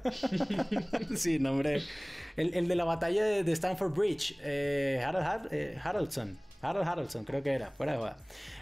sí, nombre. El, el, de la batalla de, de Stanford Bridge. Eh, Harald eh, Haraldson. Harald Haraldson, creo que era. Fuera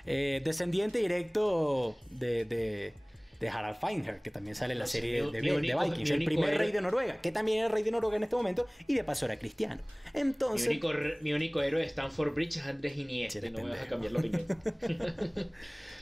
de descendiente directo de, de, de Harald Feinherr, que también sale en la serie de, de, Vikings. el primer rey de Noruega, que también era rey de Noruega en este momento y de paso era cristiano. Entonces. Mi único, mi único héroe de Stanford Bridge es Andrés Iniesta. no me vas a cambiar la opinión.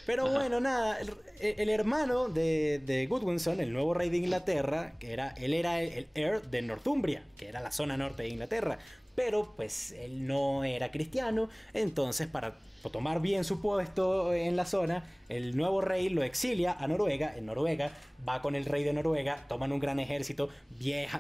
Pero bueno, nada, el, hermano de, de, Goodwinson, el nuevo rey de Inglaterra, que era, él era el, heir de Northumbria, que era la zona norte de Inglaterra. Pero pues él no era cristiano, entonces para tomar bien su puesto en la zona, el nuevo rey lo exilia a Noruega. En Noruega va con el rey de Noruega, toman un gran ejército,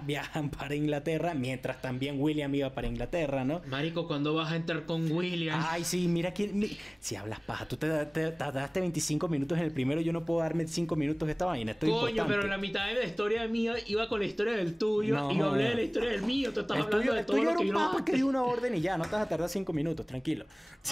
viajan para Inglaterra, mientras también William iba para Inglaterra, ¿no? Marico, ¿cuándo vas a entrar con William? Ay, sí, mira quién. Si hablas paja, tú te, daste 25 minutos en el primero, yo no puedo darme 5 minutos de esta vaina. Coño, pero la mitad de la historia mía iba con la historia del tuyo y yo hablé de la historia del mío. Tú estás hablando de todo lo que yo no. que dio una orden y ya, no te vas a tardar 5 minutos, tranquilo.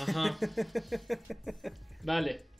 Ajá. Vale.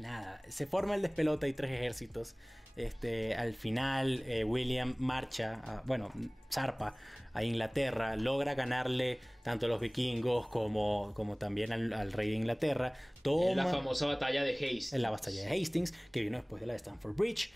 Nada, se forma el despelota y tres ejércitos. Este, al final, eh, William marcha, bueno, zarpa a Inglaterra, logra ganarle tanto a los vikingos como, como también al, rey de Inglaterra. en la famosa batalla de Hastings. En la batalla de Hastings, que vino después de la de Stamford Bridge.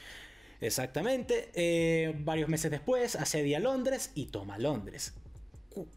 Exactamente. Eh, varios meses después, asedia Londres y toma Londres.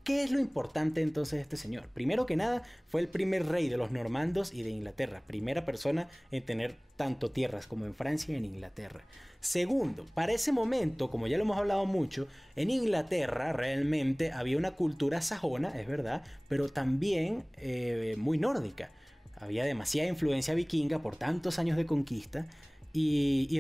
¿Qué es lo importante entonces de este señor? Primero que nada, fue el primer rey de los normandos y de Inglaterra, primera persona en tener tanto tierras como en Francia y en Inglaterra. Segundo, para ese momento, como ya lo hemos hablado mucho, en Inglaterra realmente había una cultura sajona, es verdad, pero también eh, muy nórdica. Había demasiada influencia vikinga por tantos años de conquista y,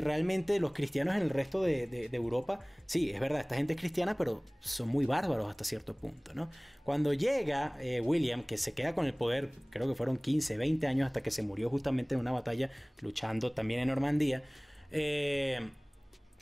realmente los cristianos en el resto de, Europa, sí, es verdad, esta gente es cristiana, pero son muy bárbaros hasta cierto punto, ¿no? Cuando llega eh, William, que se queda con el poder, creo que fueron 15, 20 años hasta que se murió justamente en una batalla luchando también en Normandía, eh,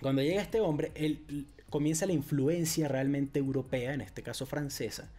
cuando llega este hombre, él, comienza la influencia realmente europea, en este caso francesa,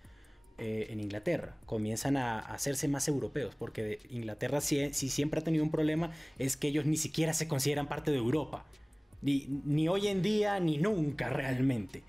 eh, en Inglaterra. Comienzan a, hacerse más europeos, porque Inglaterra si, si, siempre ha tenido un problema es que ellos ni siquiera se consideran parte de Europa. Ni, ni hoy en día, ni nunca realmente.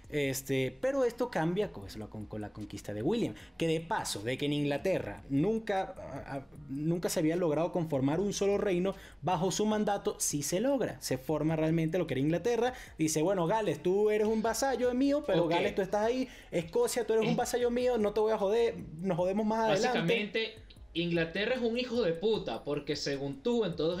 Este, pero esto cambia con, con, la conquista de William, que de paso, de que en Inglaterra nunca, nunca se había logrado conformar un solo reino, bajo su mandato sí se logra, se forma realmente lo que era Inglaterra, dice, bueno, Gales, tú eres un vasallo mío, pero Gales tú estás ahí, Escocia, tú eres un vasallo mío, no te voy a joder, nos jodemos más adelante. Básicamente Inglaterra es un hijo de puta, porque según tú en todos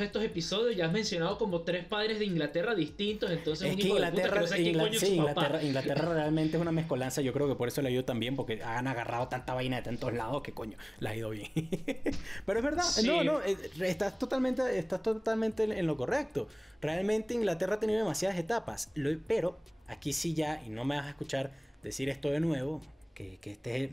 estos episodios ya has mencionado como tres padres de Inglaterra distintos, entonces es un hijo Inglaterra, de puta Inglaterra, Inglaterra, realmente es una mezcolanza, yo creo que por eso le ha ido tan bien, porque han agarrado tanta vaina de tantos lados que coño, la ha ido bien. Pero es verdad, no, no, eh, estás totalmente, estás totalmente en lo correcto. Realmente Inglaterra ha tenido demasiadas etapas, pero aquí sí ya, y no me vas a escuchar decir esto de nuevo, que, que este,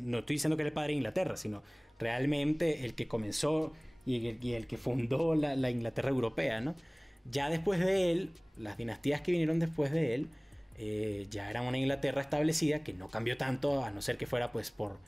no estoy diciendo que él es padre de Inglaterra, sino realmente el que comenzó y el, que fundó la, Inglaterra europea, ¿no? Ya después de él, las dinastías que vinieron después de él, eh, ya eran una Inglaterra establecida que no cambió tanto, a no ser que fuera pues por,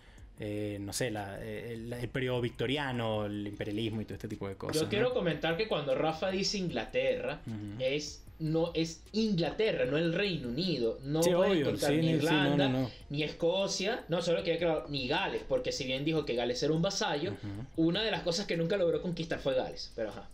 eh, no sé, eh, el, periodo victoriano, el imperialismo y todo este tipo de cosas. Yo quiero comentar que cuando Rafa dice Inglaterra, es no es Inglaterra, no el Reino Unido. No sí, ni Irlanda, ni Escocia, no solo que claro, ni Gales, porque si bien dijo que Gales era un vasallo, una de las cosas que nunca logró conquistar fue Gales, pero ajá.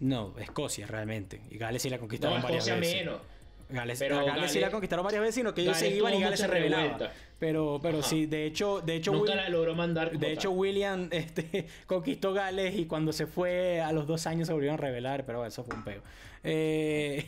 No, Escocia realmente. Y Gales sí la conquistaron varias veces. menos. Gales, pero Gales, sí la conquistaron varias veces, sino que ellos se iban y Gales se rebelaba. Pero, pero sí, de hecho, de hecho, nunca la logró mandar. De hecho, William este, conquistó Gales y cuando se fue a los dos años se volvieron a rebelar, pero eso fue un peo. Eh,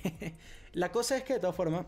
la cosa es que de todas formas,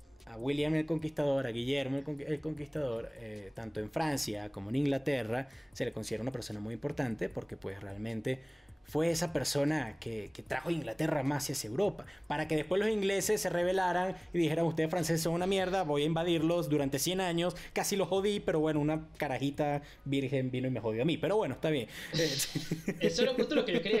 a William el Conquistador, a Guillermo el, Conquistador, eh, tanto en Francia como en Inglaterra, se le considera una persona muy importante porque pues realmente fue esa persona que, trajo Inglaterra más hacia Europa, para que después los ingleses se rebelaran y dijeran, ustedes franceses son una mierda, voy a invadirlos durante 100 años, casi los jodí, pero bueno, una carajita virgen vino y me jodió a mí, pero bueno, está bien. Eso es justo lo que yo quería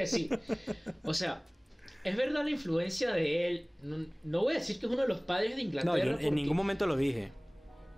decir. O sea, es verdad la influencia de él, no, voy a decir que es uno de los padres de Inglaterra. No, yo en ningún momento lo dije.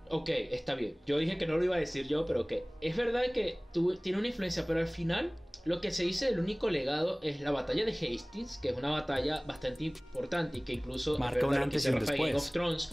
Ok, está bien. Yo dije que no lo iba a decir yo, pero ok. Es verdad que tiene una influencia, pero al final lo que se dice del único legado es la batalla de Hastings, que es una batalla bastante importante y que incluso marca un antes y un después. of Thrones.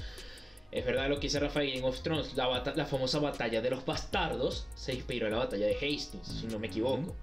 Es verdad lo que dice Rafael Game of Thrones, la, la, famosa batalla de los bastardos se inspiró en la batalla de Hastings, si no me equivoco.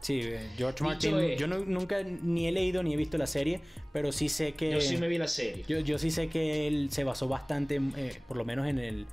Sí, eh, George Martin, yo nunca ni he leído ni he visto la serie, pero sí sé que... Yo sí me vi la serie. Yo, yo sí sé que él se basó bastante, eh, por lo menos en el,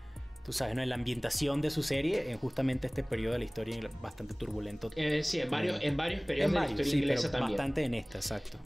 tú sabes, ¿no? en la ambientación de su serie, en justamente este periodo de la historia bastante turbulento. Eh, sí, en varios, en varios periodos de la historia inglesa también. Bastante en esta, exacto.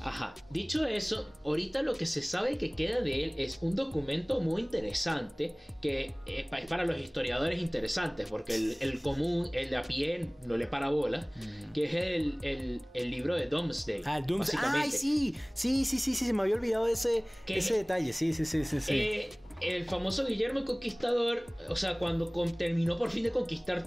Ajá, dicho eso, ahorita lo que se sabe que queda de él es un documento muy interesante que eh, es para los historiadores interesantes, porque el, el, común, el de a pie, no le para bola, que es el, el, el, libro de Domesday. Ah, el Domesday. Ay, sí, sí, sí, sí, sí, se me había olvidado ese, ese detalle, sí, sí, sí, sí. sí. Eh, el famoso Guillermo el Conquistador, o sea, cuando terminó por fin de conquistar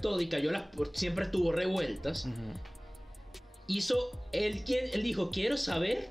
todo y cayó las. siempre estuvo revueltas. Hizo. Él, él dijo: Quiero saber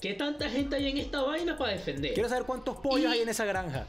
qué tanta gente hay en esta vaina para defender. Quiero saber cuántos pollos hay en esa granja.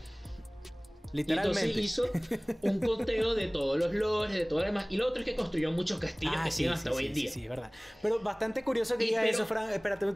Literalmente. Y entonces hizo un conteo de todos los lores, de todo lo demás. Y lo otro es que construyó muchos castillos ah, que siguen hasta hoy en día. Sí, es verdad. Pero bastante curioso que diga eso, Fran. Espérate,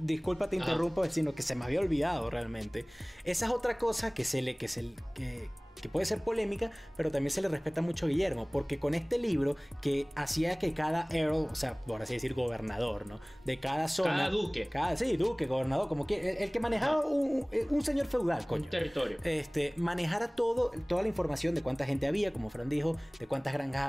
disculpa, te interrumpo, sino que se me había olvidado realmente. Esa es otra cosa que se le. que se que, que puede ser polémica, pero también se le respeta mucho a Guillermo, porque con este libro que hacía que cada earl, o sea, por así decir, gobernador, ¿no? De cada zona. Cada duque. Cada, sí, duque, gobernador, como que el, que manejaba un, un, señor feudal, coño. Un territorio. Este, manejara todo, toda la información de cuánta gente había, como Fran dijo, de cuántas granjas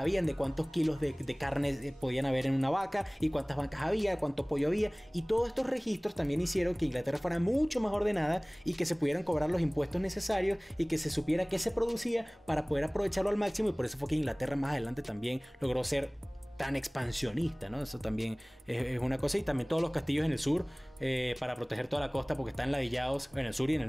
habían, de cuántos kilos de, de carne eh, podían haber en una vaca, y cuántas vacas había, cuánto pollo había, y todos estos registros también hicieron que Inglaterra fuera mucho más ordenada y que se pudieran cobrar los impuestos necesarios y que se supiera qué se producía para poder aprovecharlo al máximo y por eso fue que Inglaterra más adelante también logró ser tan expansionista, ¿no? Eso también es, una cosa. Y también todos los castillos en el sur, eh, para proteger toda la costa, porque están ladillados en el sur y en el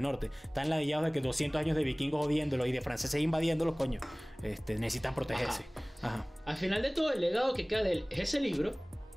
norte. Están ladillados de que 200 años de vikingos odiéndolo y de franceses invadiéndolos, coño. Este, necesitan protegerse. Al final de todo, el legado que queda de él es ese libro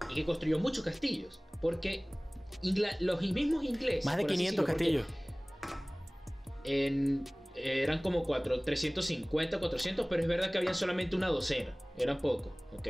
y que construyó muchos castillos. Porque los mismos ingleses. Más de 500 castillos. En eran como 4, 350, 400, pero es verdad que había solamente una docena, eran pocos, ok.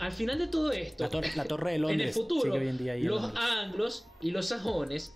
al final de todo esto, la torre, de Londres, en el futuro, los anglos y los sajones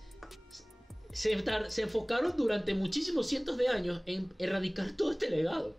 se, se enfocaron durante muchísimos cientos de años en erradicar todo este legado.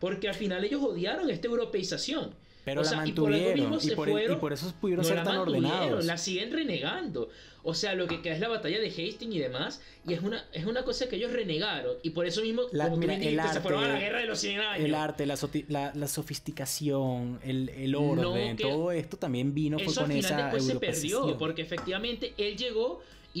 Porque al final ellos odiaron esta europeización. Pero la mantuvieron y por, eso pudieron ser tan ordenados. La siguen renegando. O sea, lo que queda es la batalla de Hastings y demás. Y es una, es una cosa que ellos renegaron. Y por eso mismo, como mira, el arte, se fueron a la guerra de los 100 años. El arte, la, la, sofisticación, el, el orden, todo esto también vino fue con esa después se perdió. Porque efectivamente él llegó e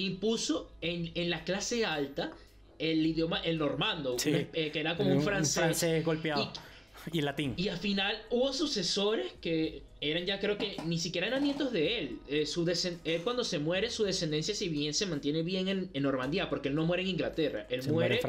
impuso en, en la clase alta el idioma, el normando, eh, que era como un, francés. Un francés golpeado. Y el latín. Y al final hubo sucesores que eran ya creo que ni siquiera eran nietos de él. Eh, su él cuando se muere, su descendencia si bien se mantiene bien en, en Normandía, porque él no muere en Inglaterra, él muere,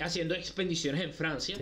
haciendo expediciones en Francia.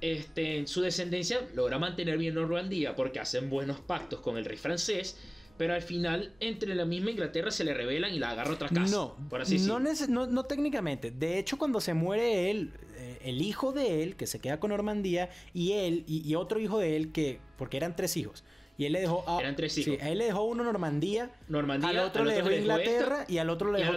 Este, su descendencia logra mantener bien Normandía porque hacen buenos pactos con el rey francés pero al final entre la misma Inglaterra se le rebelan y la agarra otra casa. No, por así no, no, no, técnicamente. De hecho, cuando se muere él, eh, el hijo de él, que se queda con Normandía, y él, y, otro hijo de él, que, porque eran tres hijos. Y él le dejó a, Eran tres hijos. Sí, a él le dejó uno Normandía, Normandía al otro, le dejó Inglaterra y al otro le dejó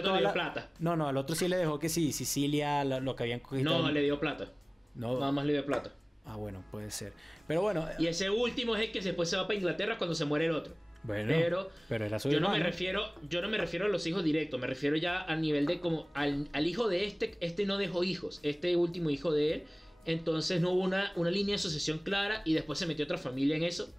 toda la... plata. No, no, al otro sí le dejó que sí, Sicilia, lo, que habían cogido. No, le dio plata. No. Nada más le dio plata. Ah, bueno, puede ser. Pero bueno. Y ese último es el que después se va para Inglaterra cuando se muere el otro pero, pero yo no me refiero, yo no me refiero a los hijos directos, me refiero ya a nivel de como al, hijo de este, este no dejó hijos, este último hijo de él, entonces no hubo una, una línea de sucesión clara y después se metió otra familia en eso,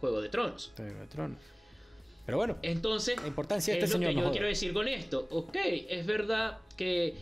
Juego de Tronos. Juego de Tronos. Pero bueno, entonces, la importancia de este es lo que yo quiero decir con esto. Ok, es verdad que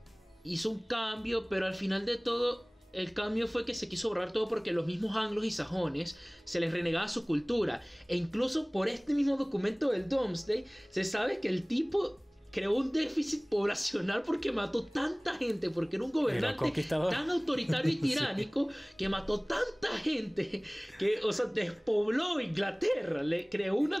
hizo un cambio, pero al final de todo el cambio fue que se quiso borrar todo porque los mismos anglos y sajones se les renegaba su cultura. E incluso por este mismo documento del Domesday se sabe que el tipo creó un déficit poblacional porque mató tanta gente, porque era un gobernante tan autoritario y tiránico que mató tanta gente que, o sea, despobló Inglaterra, le creó una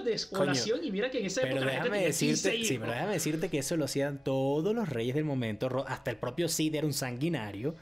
despoblación y mira que en esa época déjame decirte, sí, pero déjame decirte que eso lo hacían todos los reyes del momento, hasta el propio Cid era un sanguinario.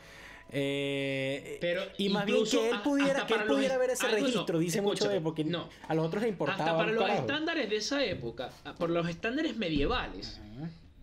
Eh, pero y más bien que él pudiera, que él pudiera ver ese registro, dice mucho de porque no, a los otros le importaba. Hasta para los estándares de esa época, por los estándares medievales,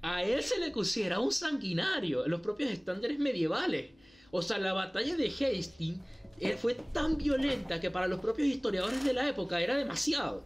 a él se le pusiera un sanguinario, los propios estándares medievales. O sea, la batalla de Hastings eh, fue tan violenta que para los propios historiadores de la época era demasiado.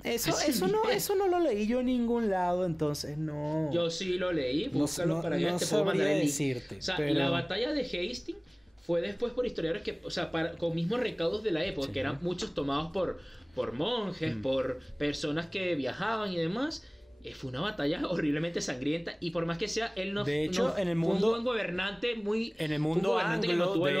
Eso, eso, no, eso no lo leí yo en ningún lado, entonces no. Yo sí lo leí, búscalo para que te puedo mandar el Decirte, o sea, la batalla de Hastings fue después por historiadores que, o sea, con mismos recaudos de la época, que eran muchos tomados por, por monjes, mm. por personas que viajaban y demás. eh, fue una batalla horriblemente sangrienta y por más que sea, él no, De hecho, no en el fue mundo- un buen gobernante muy... En el fue un mundo anglo, el de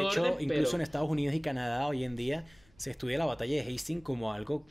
hecho, orden, incluso pero- en Estados Unidos y Canadá hoy en día se estudia la batalla de Hastings como algo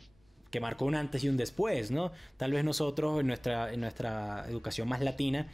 que marcó un antes y un después, ¿no? Tal vez nosotros en nuestra, en nuestra educación más latina,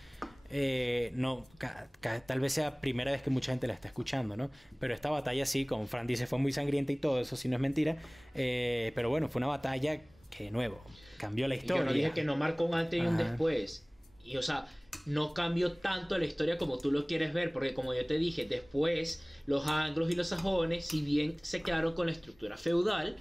eh, no, ca- ca- tal vez sea primera vez que mucha gente la está escuchando, ¿no? Pero esta batalla sí, como Fran dice, fue muy sangrienta y todo, eso sí no es mentira, eh, pero bueno, fue una batalla que de nuevo cambió la historia. Yo no dije que no marcó un antes y un después. Y o sea, no cambió tanto la historia como tú lo quieres ver, porque como yo te dije, después los anglos y los sajones, si bien se quedaron con la estructura feudal,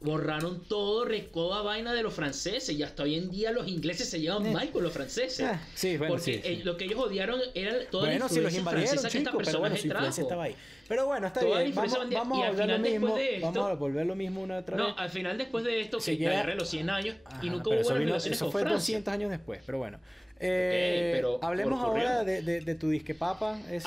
borraron todo, recoda vaina de los franceses y hasta hoy en día los ingleses se llevan Eh. mal con los franceses. Ah, sí, bueno, porque sí, sí. eh, lo que ellos odiaron era toda Bueno, la si los influencia invadieron, francesa que esta pero bueno, trajo. estaba ahí. Pero bueno, está Toda la bien. Vamos, influencia vamos y a volver lo mismo. de esto- Vamos a volver lo mismo una otra vez. No, al final después de esto, que la guerra de los 100 años Ajá, y nunca hubo eso, buenas vino- relaciones eso con fue Francia. 200 años después, pero bueno. Eh, pero hablemos ahora de, de, de tu disque papa. ese-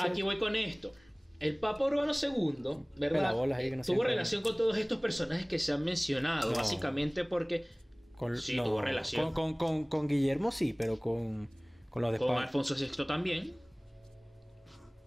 Aquí voy con esto. El Papa Urbano II, ¿verdad? No tuvo relación con todos estos personajes que se han mencionado, No. básicamente porque con, sí, tuvo relación. Con, con, con, con Guillermo sí, pero con, con los de con. Alfonso VI también.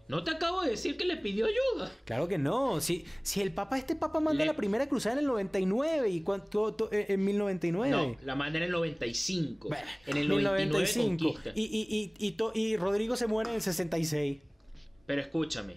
No te acabo de decir que le pidió ayuda. Claro que no. Si, si el papa, este papa manda Le- la primera cruzada en el 99 y cuánto, to- eh, en 1099. No, la manda en el 95. Bah, en el 99 1095. conquista. Y, y, y, y, to- y Rodrigo se muere en el 66. Pero escúchame.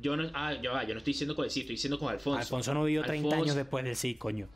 Yo no, ah, yo, ah, yo no estoy diciendo con el sí, estoy diciendo con Alfonso. Alfonso no vivió 30 Alfonso- años después del sí, coño.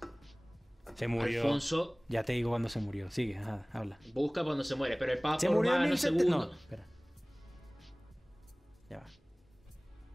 Se murió. Alfonso Ya te digo cuándo se murió. Sigue, ajá, habla. busca cuando se muere, pero el Papa Se murió en Urbano 1700. II. No, espera. Ya va.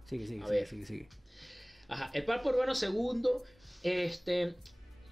Sigue, sigue, A sigue, ver. sigue, sigue. Ajá, el Papa Urbano II, este,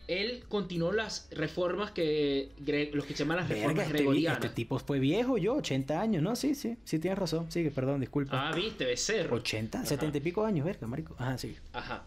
él continuó las reformas que los que se llaman las Verga, reformas este, gregorianas. este tipo fue viejo yo, 80 años, ¿no? Sí, sí, sí tienes razón. Sigue, perdón, disculpa. Ah, viste, becerro. 80, Ajá. 70 y pico años, verga, marico. Ajá, sí. Ajá.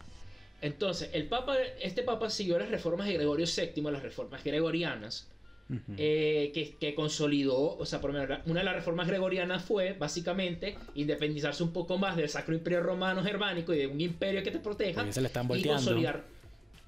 Entonces, el Papa, este Papa siguió las reformas de Gregorio VII, las reformas gregorianas, Ujú. eh, que, que consolidó, o sea, por una de las reformas gregorianas fue, básicamente, independizarse un poco más del Sacro Imperio Romano Germánico y de un imperio que te proteja, se le están y volteando. consolidar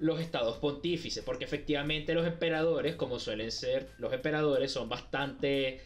los estados pontífices, porque efectivamente los emperadores, como suelen ser, los emperadores son bastante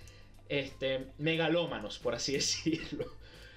este, megalómanos, por así decirlo.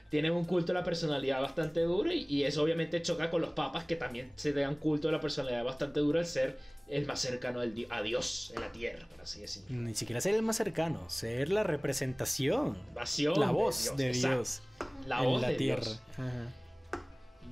Tienen un culto a la personalidad bastante duro y, y eso obviamente choca con los papas que también se dan culto a la personalidad bastante dura al ser el más cercano al di- a Dios en la tierra, por así decirlo. Ni siquiera ser el más cercano, ser la representación. La de voz Dios, de. Dios La en voz la de tierra. Dios. Ajá.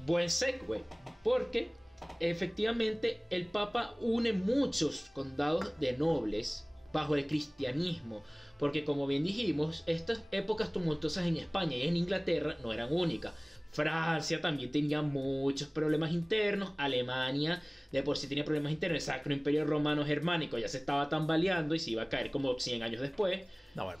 buen segue, porque efectivamente el Papa une muchos condados de nobles bajo el cristianismo, porque como bien dijimos, estas épocas tumultuosas en España y en Inglaterra no eran únicas. Francia también tenía muchos problemas internos, Alemania de por sí tenía problemas internos, el Sacro Imperio Romano Germánico ya se estaba tambaleando y se iba a caer como 100 años después. No, bueno,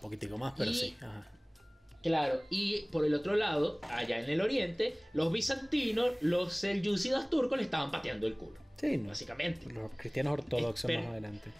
poquitico más, pero Y- sí. Ajá. Claro, y por el otro lado, allá en el oriente, los bizantinos, los selyúcidas turcos le estaban pateando el culo, Sí, no. básicamente. Los cristianos ortodoxos más adelante.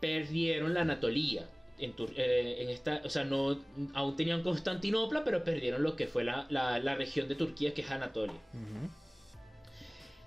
Perdieron la Anatolía. En, eh, en esta, o sea, no, aún tenían Constantinopla, pero perdieron lo que fue la, la- la región de Turquía, que es Anatolia.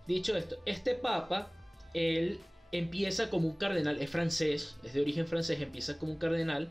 Dicho esto, este papa, él empieza como un cardenal, es francés, es de origen francés, empieza como un cardenal,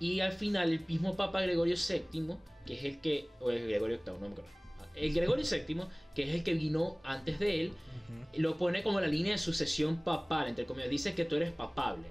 y al final el mismo papa Gregorio VII, que es el que, o es Gregorio VIII, no me acuerdo, el Gregorio VII, que es el que vino antes de él, Ujú. lo pone como la línea de sucesión papal, entre comillas, dice que tú eres papable,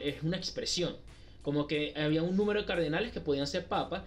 es una expresión, como que había un número de cardenales que podían ser papas,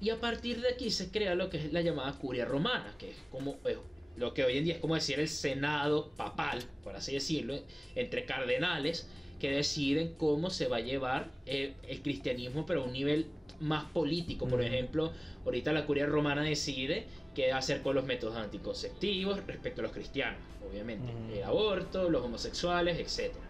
y a partir de aquí se crea lo que es la llamada curia romana, que es como eh, lo que hoy en día es como decir el senado papal, por así decirlo, entre cardenales que deciden cómo se va a llevar eh, el cristianismo, pero a un nivel más político. Por ejemplo, ahorita la curia romana decide qué hacer con los métodos anticonceptivos respecto a los cristianos, obviamente, el aborto, los homosexuales, etc.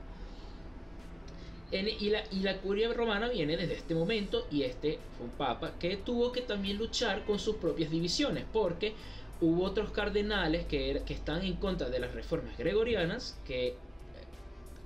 En- y, la, y la curia romana viene desde este momento y este fue un papa que tuvo que también luchar con sus propias divisiones porque hubo otros cardenales que, era- que estaban en contra de las reformas gregorianas que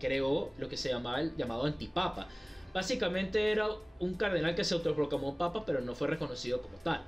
creó lo que se llamaba el llamado antipapa. Básicamente era un cardenal que se autoproclamó papa pero no fue reconocido como tal,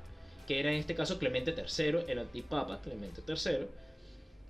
que era en este caso Clemente III, el antipapa Clemente III.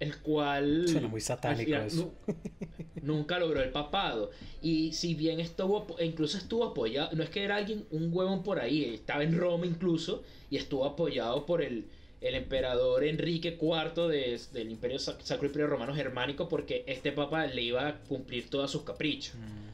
el cual... Suena muy satánico eso. nunca logró el papado. Y si bien estuvo, incluso estuvo apoyado, no es que era alguien, un huevón por ahí, estaba en Roma incluso, y estuvo apoyado por el, el emperador Enrique IV del Imperio Sacro Imperio Romano Germánico, porque este papa le iba a cumplir todos sus caprichos. Mm.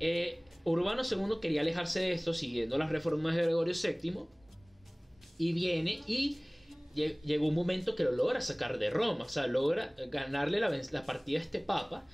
Eh, Urbano II quería alejarse de esto siguiendo las reformas de Gregorio VII y viene y llegó un momento que lo logra sacar de Roma, o sea, logra ganarle la, la partida a este papa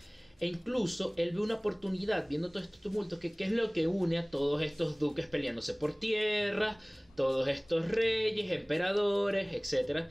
e incluso él ve una oportunidad viendo todos estos tumultos, que qué es lo que une a todos estos duques peleándose por tierra, todos estos reyes, emperadores, etc.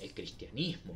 El cristianismo.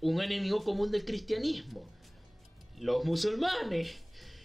Un enemigo común del cristianismo. Los musulmanes.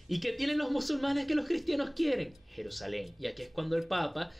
¿Y qué tienen los musulmanes que los cristianos quieren? Jerusalén. Y aquí es cuando el Papa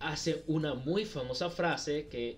hace una muy famosa frase que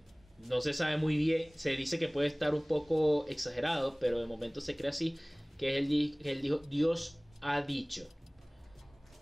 no se sabe muy bien, se dice que puede estar un poco exagerado, pero de momento se cree así, que él, él dijo, Dios ha dicho,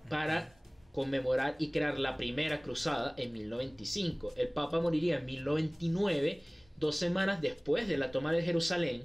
para conmemorar y crear la primera cruzada en 1095. El Papa moriría en 1099, dos semanas después de la toma de Jerusalén,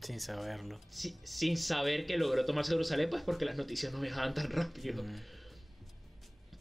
sin saberlo. sin saber que logró tomarse Jerusalén, pues porque las noticias no viajaban tan rápido.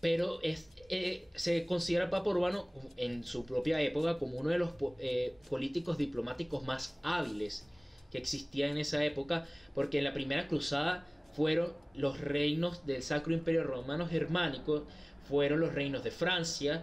Pero es, eh, se considera el Papa Urbano en su propia época como uno de los eh, políticos diplomáticos más hábiles que existía en esa época, porque en la primera cruzada fueron los reinos del Sacro Imperio Romano Germánico, fueron los reinos de Francia,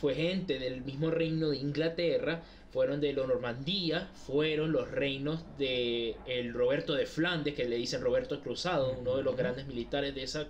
fue gente del mismo reino de Inglaterra, fueron de la Normandía, fueron los reinos de el Roberto de Flandes, que le dicen Roberto Cruzado, uno de los grandes militares de esa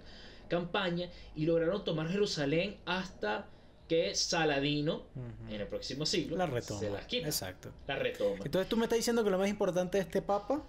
campaña, y lograron tomar Jerusalén hasta que Saladino, en el próximo siglo, la retoma. Se la quita. Exacto. La retoma. Entonces tú me estás diciendo que lo más importante de este papa,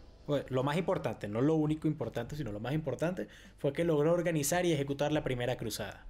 lo más importante, no lo único importante, sino lo más importante, fue que logró organizar y ejecutar la primera cruzada.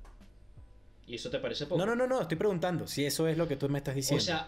¿Y eso te parece poco? No, no, no, no, estoy preguntando si eso es lo que tú me estás diciendo. O sea,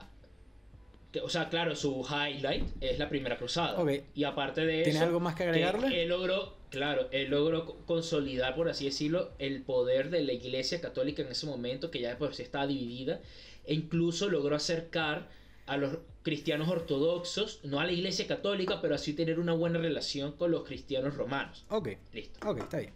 o sea, claro, su highlight es la primera cruzada. Y aparte de eso. ¿Tiene algo más que agregarle? él logró, claro, él logró consolidar, por así decirlo, el poder de la iglesia católica en ese momento, que ya después sí estaba dividida. E incluso logró acercar a los cristianos ortodoxos, no a la iglesia católica, pero así tener una buena relación con los cristianos romanos. Ok. Listo. Ok, está bien.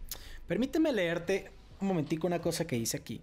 Permíteme leerte un momentico una cosa que dice aquí.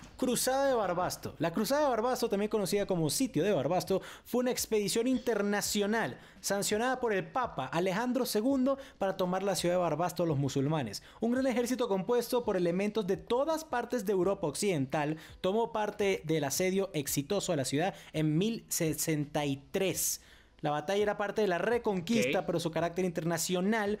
Cruzada de Barbasto. La Cruzada de Barbasto, también conocida como Sitio de Barbasto, fue una expedición internacional sancionada por el Papa Alejandro II para tomar la ciudad de Barbasto a los musulmanes. Un gran ejército compuesto por elementos de todas partes de Europa Occidental tomó parte del asedio exitoso a la ciudad en 1063. La batalla era parte de la reconquista, pero su carácter internacional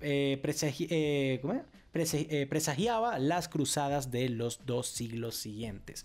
eh, eh, ¿cómo eh, presagiaba las cruzadas de los dos siglos siguientes.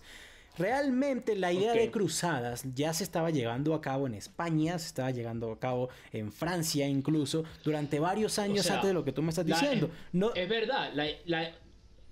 Realmente la idea de cruzadas ya se estaba llevando a cabo en España, se estaba llevando a cabo en Francia incluso, durante varios años antes de lo que tú me estás diciendo. no, es verdad,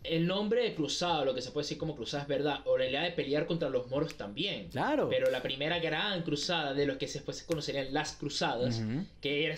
el nombre de cruzada, lo que se puede decir como cruzada es verdad, o la idea de pelear contra los moros también. Claro. Pero la primera gran cruzada de lo que después se conocerían las cruzadas, que era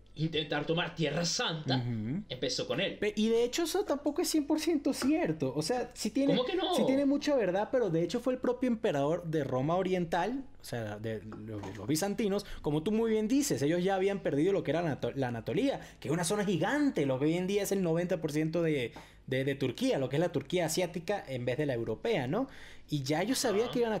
intentar tomar Tierra Santa, empezó con él. Y de hecho eso tampoco es 100% cierto. O sea, sí tiene, sí tiene mucha verdad, pero de hecho fue el propio emperador de Roma Oriental, o sea, de los, bizantinos, como tú muy bien dices, ellos ya habían perdido lo que era la, Anatolía, que es una zona gigante, lo que hoy en día es el 90% de, de, de Turquía, lo que es la Turquía asiática en vez de la europea, ¿no? Y ya ellos sabían que iban a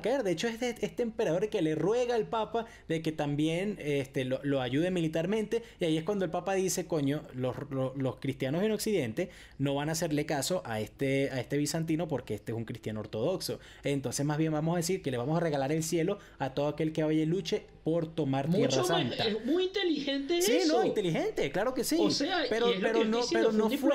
caer. De hecho, es este emperador que le ruega al Papa de que también este, lo, ayude militarmente. Y ahí es cuando el Papa dice, coño, los, los, cristianos en Occidente no van a hacerle caso a este, a este bizantino porque este es un cristiano ortodoxo. Entonces, más bien vamos a decir que le vamos a regalar el cielo a todo aquel que vaya y luche por tomar Tierra Santa. Es muy inteligente sí, no, inteligente, claro que sí. O sea, pero, pero no, pero no fue,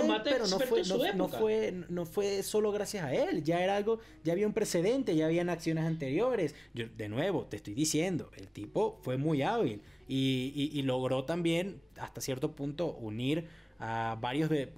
pero no fue, no, fue, no fue solo gracias a él. Ya era algo, ya había un precedente ya habían acciones anteriores. Yo, de nuevo, te estoy diciendo, el tipo fue muy hábil y, logró también, hasta cierto punto, unir a varios de...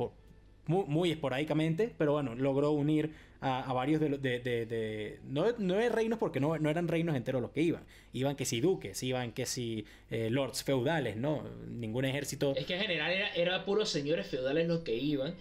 muy, esporádicamente, pero bueno, logró unir a, varios de, de, de, no, no de reinos porque no, no, eran reinos enteros los que iban. Iban que si duques, iban que si eh, lords feudales, ¿no? Ningún ejército. Es que en general era, era puros señores feudales los que iban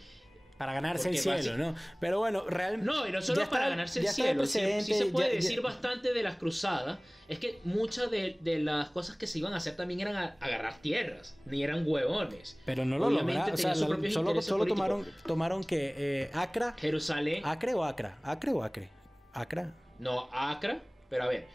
para ganarse el cielo, ¿no? Pero bueno, realmente... No, y no solo para ganarse el cielo, sí, se puede decir bastante de las cruzadas, es que muchas de, las cosas que se iban a hacer también eran agarrar tierras, ni eran huevones. Pero no lo lograron, o sea, solo, solo tomaron, tomaron que eh, Acra... Jerusalén... Acre o Acra, Acre o Acre, Acra. No, Acra, pero a ver,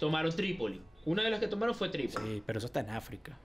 tomaron Trípoli. Una de las que tomaron fue Trípoli. Sí, pero eso está en África.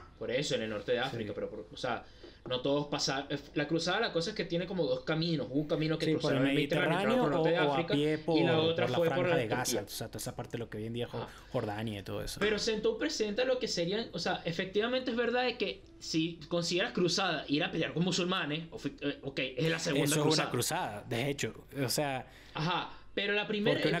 Por eso, en el norte de África, pero, o sea, no todos pasan. La cruzada, la cosa es que tiene como dos caminos. Un camino que cruzaba por el Mediterráneo, por norte de África, y la otra fue por la de Gaza. O sea, toda esa parte de lo que hoy en día es Jordania y todo eso. Pero sentó presenta lo que serían. O sea, efectivamente es verdad que si consideras cruzada ir a pelear con musulmanes, eh, ok, es la segunda eso cruzada. es una cruzada, de hecho. O sea. Ajá. Pero la primera. Porque una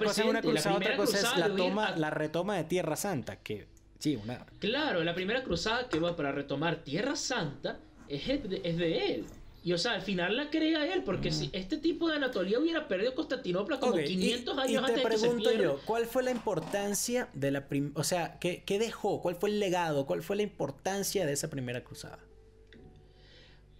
cosa es una cruzada, otra cosa es la, toma, la retoma de Tierra Santa. Que Sí, una... Claro, la primera cruzada que va para retomar Tierra Santa es de, es de él. Y o sea, al final la crea él, porque si este tipo de Anatolia hubiera perdido Constantinopla como 500 años y te pregunto yo, ¿cuál fue la importancia de la primera... O sea, ¿qué, ¿qué, dejó? ¿Cuál fue el legado? ¿Cuál fue la importancia de esa primera cruzada?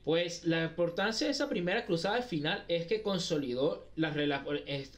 Pues la importancia de esa primera cruzada al final es que consolidó, las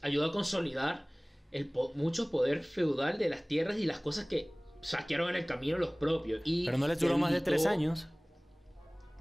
ayudó a consolidar el mucho poder feudal de las tierras y las cosas que saquearon en el camino los propios. Y Pero no les duró más de tres años.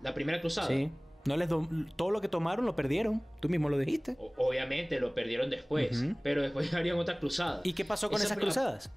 La primera cruzada. Sí. No les todo lo que tomaron lo perdieron. Tú mismo lo dijiste. obviamente lo perdieron después. Pero después harían otra cruzada. ¿Y qué pasó con esas cruzadas?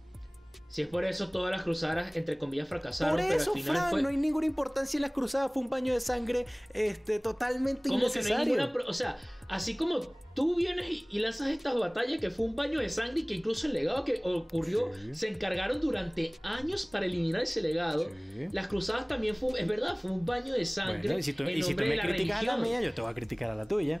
Si es por eso todas las cruzadas, entre comillas, fracasaron. Por eso, Fran, no hay ninguna importancia en las cruzadas. Fue un baño de sangre este, totalmente innecesario. o sea, así como tú vienes y, lanzas estas batallas que fue un baño de sangre y que incluso el legado que ocurrió se encargaron durante años para eliminar ese legado. Las cruzadas también fue, es verdad, fue un baño de sangre. y si tú, y si tú me criticas a la mía, yo te voy a criticar a la tuya.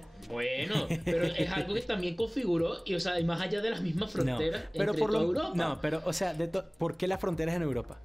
Bueno, pero es algo que también configuró y, o sea, más allá de las mismas fronteras pero por lo, Europa. No, pero, o sea, de ¿por qué las fronteras en Europa?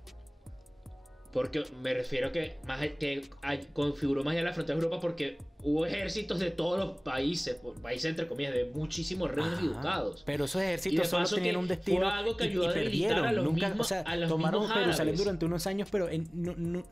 Porque me refiero que más que configuró más allá la frontera de Europa porque hubo ejércitos de todos los países, países entre comillas, de muchísimos reinos y ducados. Pero esos ejércitos solo tenían un destino algo que y, y perdieron. A los Nunca, mismos, o sea, tomaron Jerusalén durante unos años, pero no, no,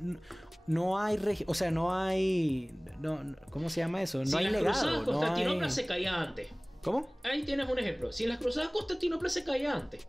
no, hay, o sea, no hay, no, ¿cómo se llama eso? No si hay las legado. Cruzadas, Constantinopla se caía antes. ¿Cómo? Ahí tienes un ejemplo. Si en las cruzadas Constantinopla se caía antes.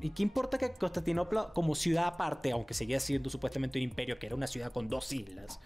¿Y qué importa que Constantinopla, como ciudad aparte, aunque seguía siendo supuestamente un imperio, que era una ciudad con dos islas,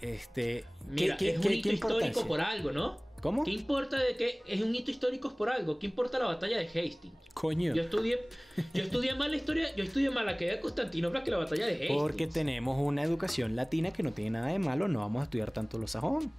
este, Mira, ¿qué, es un hito histórico por algo, ¿no? ¿Cómo? ¿Qué importa de que es un hito histórico por algo? ¿Qué importa la batalla de Hastings? Coño. Yo estudié, yo estudié más la historia, yo estudié más la que de Constantinopla que la batalla de Hastings. Porque tenemos una educación latina que no tiene nada de malo, no vamos a estudiar tanto los sajón.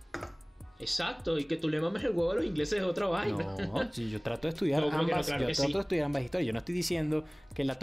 Exacto, y que tú le mames el huevo a los ingleses es otra vaina. No, sí, yo trato de estudiar ambas, yo trato de estudiar ambas historias. Yo no estoy diciendo que la,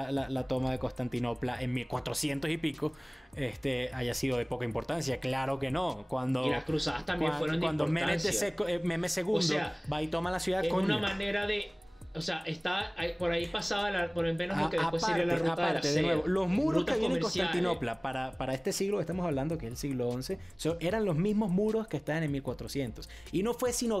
la, toma de Constantinopla en 1400 y pico este, haya sido de poca importancia. Claro que no. Cuando, y las cruzadas también fueron de Cuando Mehmet, II eh, va y toma la ciudad, es una manera de o sea, está por ahí pasaba la, por lo menos lo que después sería la ruta aparte, de, la de nuevo, los muros que vienen en Constantinopla para, para este siglo que estamos hablando, que es el siglo XI, eran los mismos muros que estaban en 1400. Y no fue sino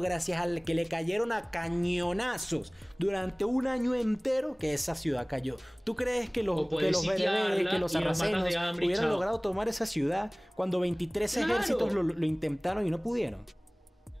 gracias al que le cayeron a cañonazos durante un año entero que esa ciudad cayó. ¿Tú crees que los, que los bereberes, que los sarracenos hubieran logrado tomar esa ciudad cuando 23 ejércitos lo intentaron y no pudieron?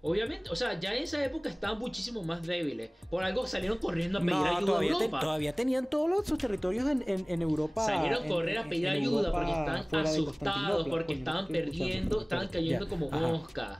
Obviamente, o sea, ya en esa época estaban muchísimo más débiles. Por algo salieron corriendo a pedir ayuda todavía a Europa. todavía tenían todos los, sus territorios en, en, Europa. Salieron a correr a pedir ayuda porque estaban asustados, porque estaban perdiendo, estaban cayendo como moscas.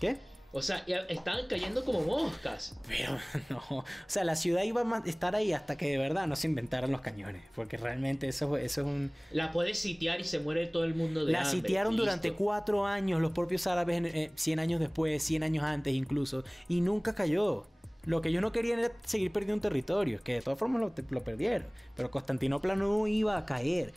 ¿Qué? O sea, estaban cayendo como moscas. Pero no. O sea, la ciudad iba a estar ahí hasta que de verdad no se inventaran los cañones. Porque realmente eso, eso es un. La puedes sitiar y se muere todo el mundo de La sitiaron durante cuatro años los propios árabes, 100 eh, años después, 100 años antes incluso. Y nunca cayó. Lo que ellos no querían era seguir perdiendo un territorio, que de todas formas lo, lo, perdieron. Pero Constantinopla no iba a caer.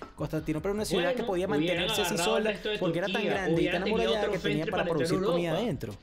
Constantinopla era una ciudad que podía mantenerse así sola porque era tan grande y tan amurallada que tenía para producir comida adentro.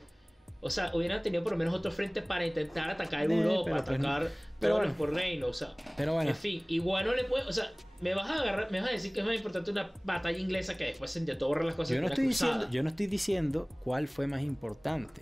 O sea, hubieran tenido por lo menos otro frente para intentar atacar Europa, pues, atacar pero bueno, por reino, o sea. Pero bueno. En fin, igual no le puede, o sea, me vas a agarrar, me vas a decir que es más importante una batalla inglesa que después se intentó borrar las cosas. Yo no estoy diciendo, yo no estoy diciendo cuál fue más importante.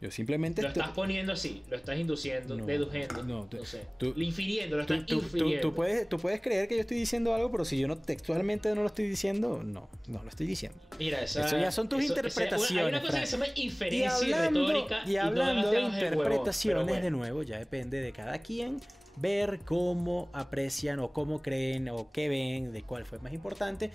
Yo simplemente... Lo estás poniendo así, lo estás induciendo, No, deduciendo, no, tú- no sé. tú- infiriendo, lo estás tú- infiriendo. tú puedes, tú puedes creer que yo estoy diciendo algo, pero si yo no textualmente no lo estoy diciendo, no, no lo estoy diciendo. Mira, esa, Eso ya son tus eso- esa- interpretaciones, hay una cosa Fran. que se llama Y inferencia y, hablando, retórica. y hablando hagas de huevón, interpretaciones, pero bueno. de nuevo, ya depende de cada quien ver cómo aprecian o cómo creen o qué ven, de cuál fue más importante.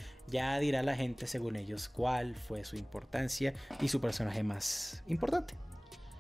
Ya dirá la gente, según ellos, cuál fue su importancia y su personaje más importante.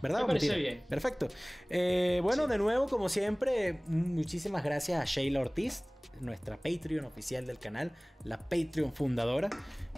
¿Verdad? Me parece mentira? bien. Perfecto. Eh, bueno, Sí. de nuevo, como siempre, muchísimas gracias a Sheila Ortiz, nuestra Patreon oficial del canal, la Patreon fundadora,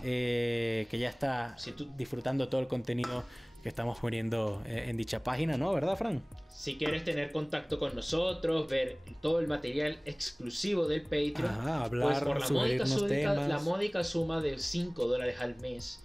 eh, que ya está tú- disfrutando todo el contenido que estamos poniendo eh, en dicha página, ¿no? ¿Verdad, Fran? Si quieres tener contacto con nosotros, ver todo el material exclusivo del Patreon, Ajá, pues hablar, por la módica, temas. la módica suma de 5 dólares al mes,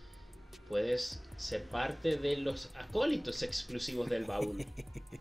puedes ser parte de los acólitos exclusivos del baúl.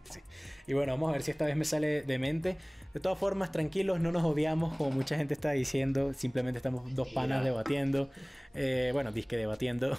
Sí. Y bueno, vamos a ver si esta vez me sale de mente. De todas formas, tranquilos, no nos odiamos, como mucha gente está diciendo. Simplemente estamos dos panas debatiendo. Eh, bueno, disque debatiendo.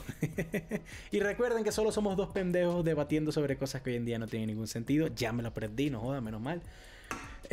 y recuerden que solo somos dos pendejos debatiendo sobre cosas que hoy en día no tienen ningún sentido. Ya me lo aprendí, no joda, menos mal.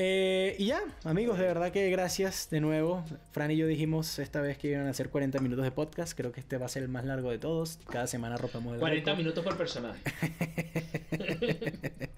Eh, y ya, amigos, de verdad que gracias de nuevo. Fran y yo dijimos esta vez que iban a hacer 40 minutos de podcast. Creo que este va a ser el más largo de todos. Cada semana rompemos el 40 récord. minutos por personaje.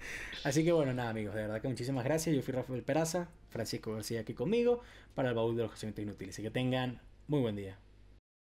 Así que bueno, nada amigos, de verdad que muchísimas gracias. Yo fui Rafael Peraza, Francisco García aquí conmigo para el baúl de los conocimientos inútiles. Y que tengan muy buen día.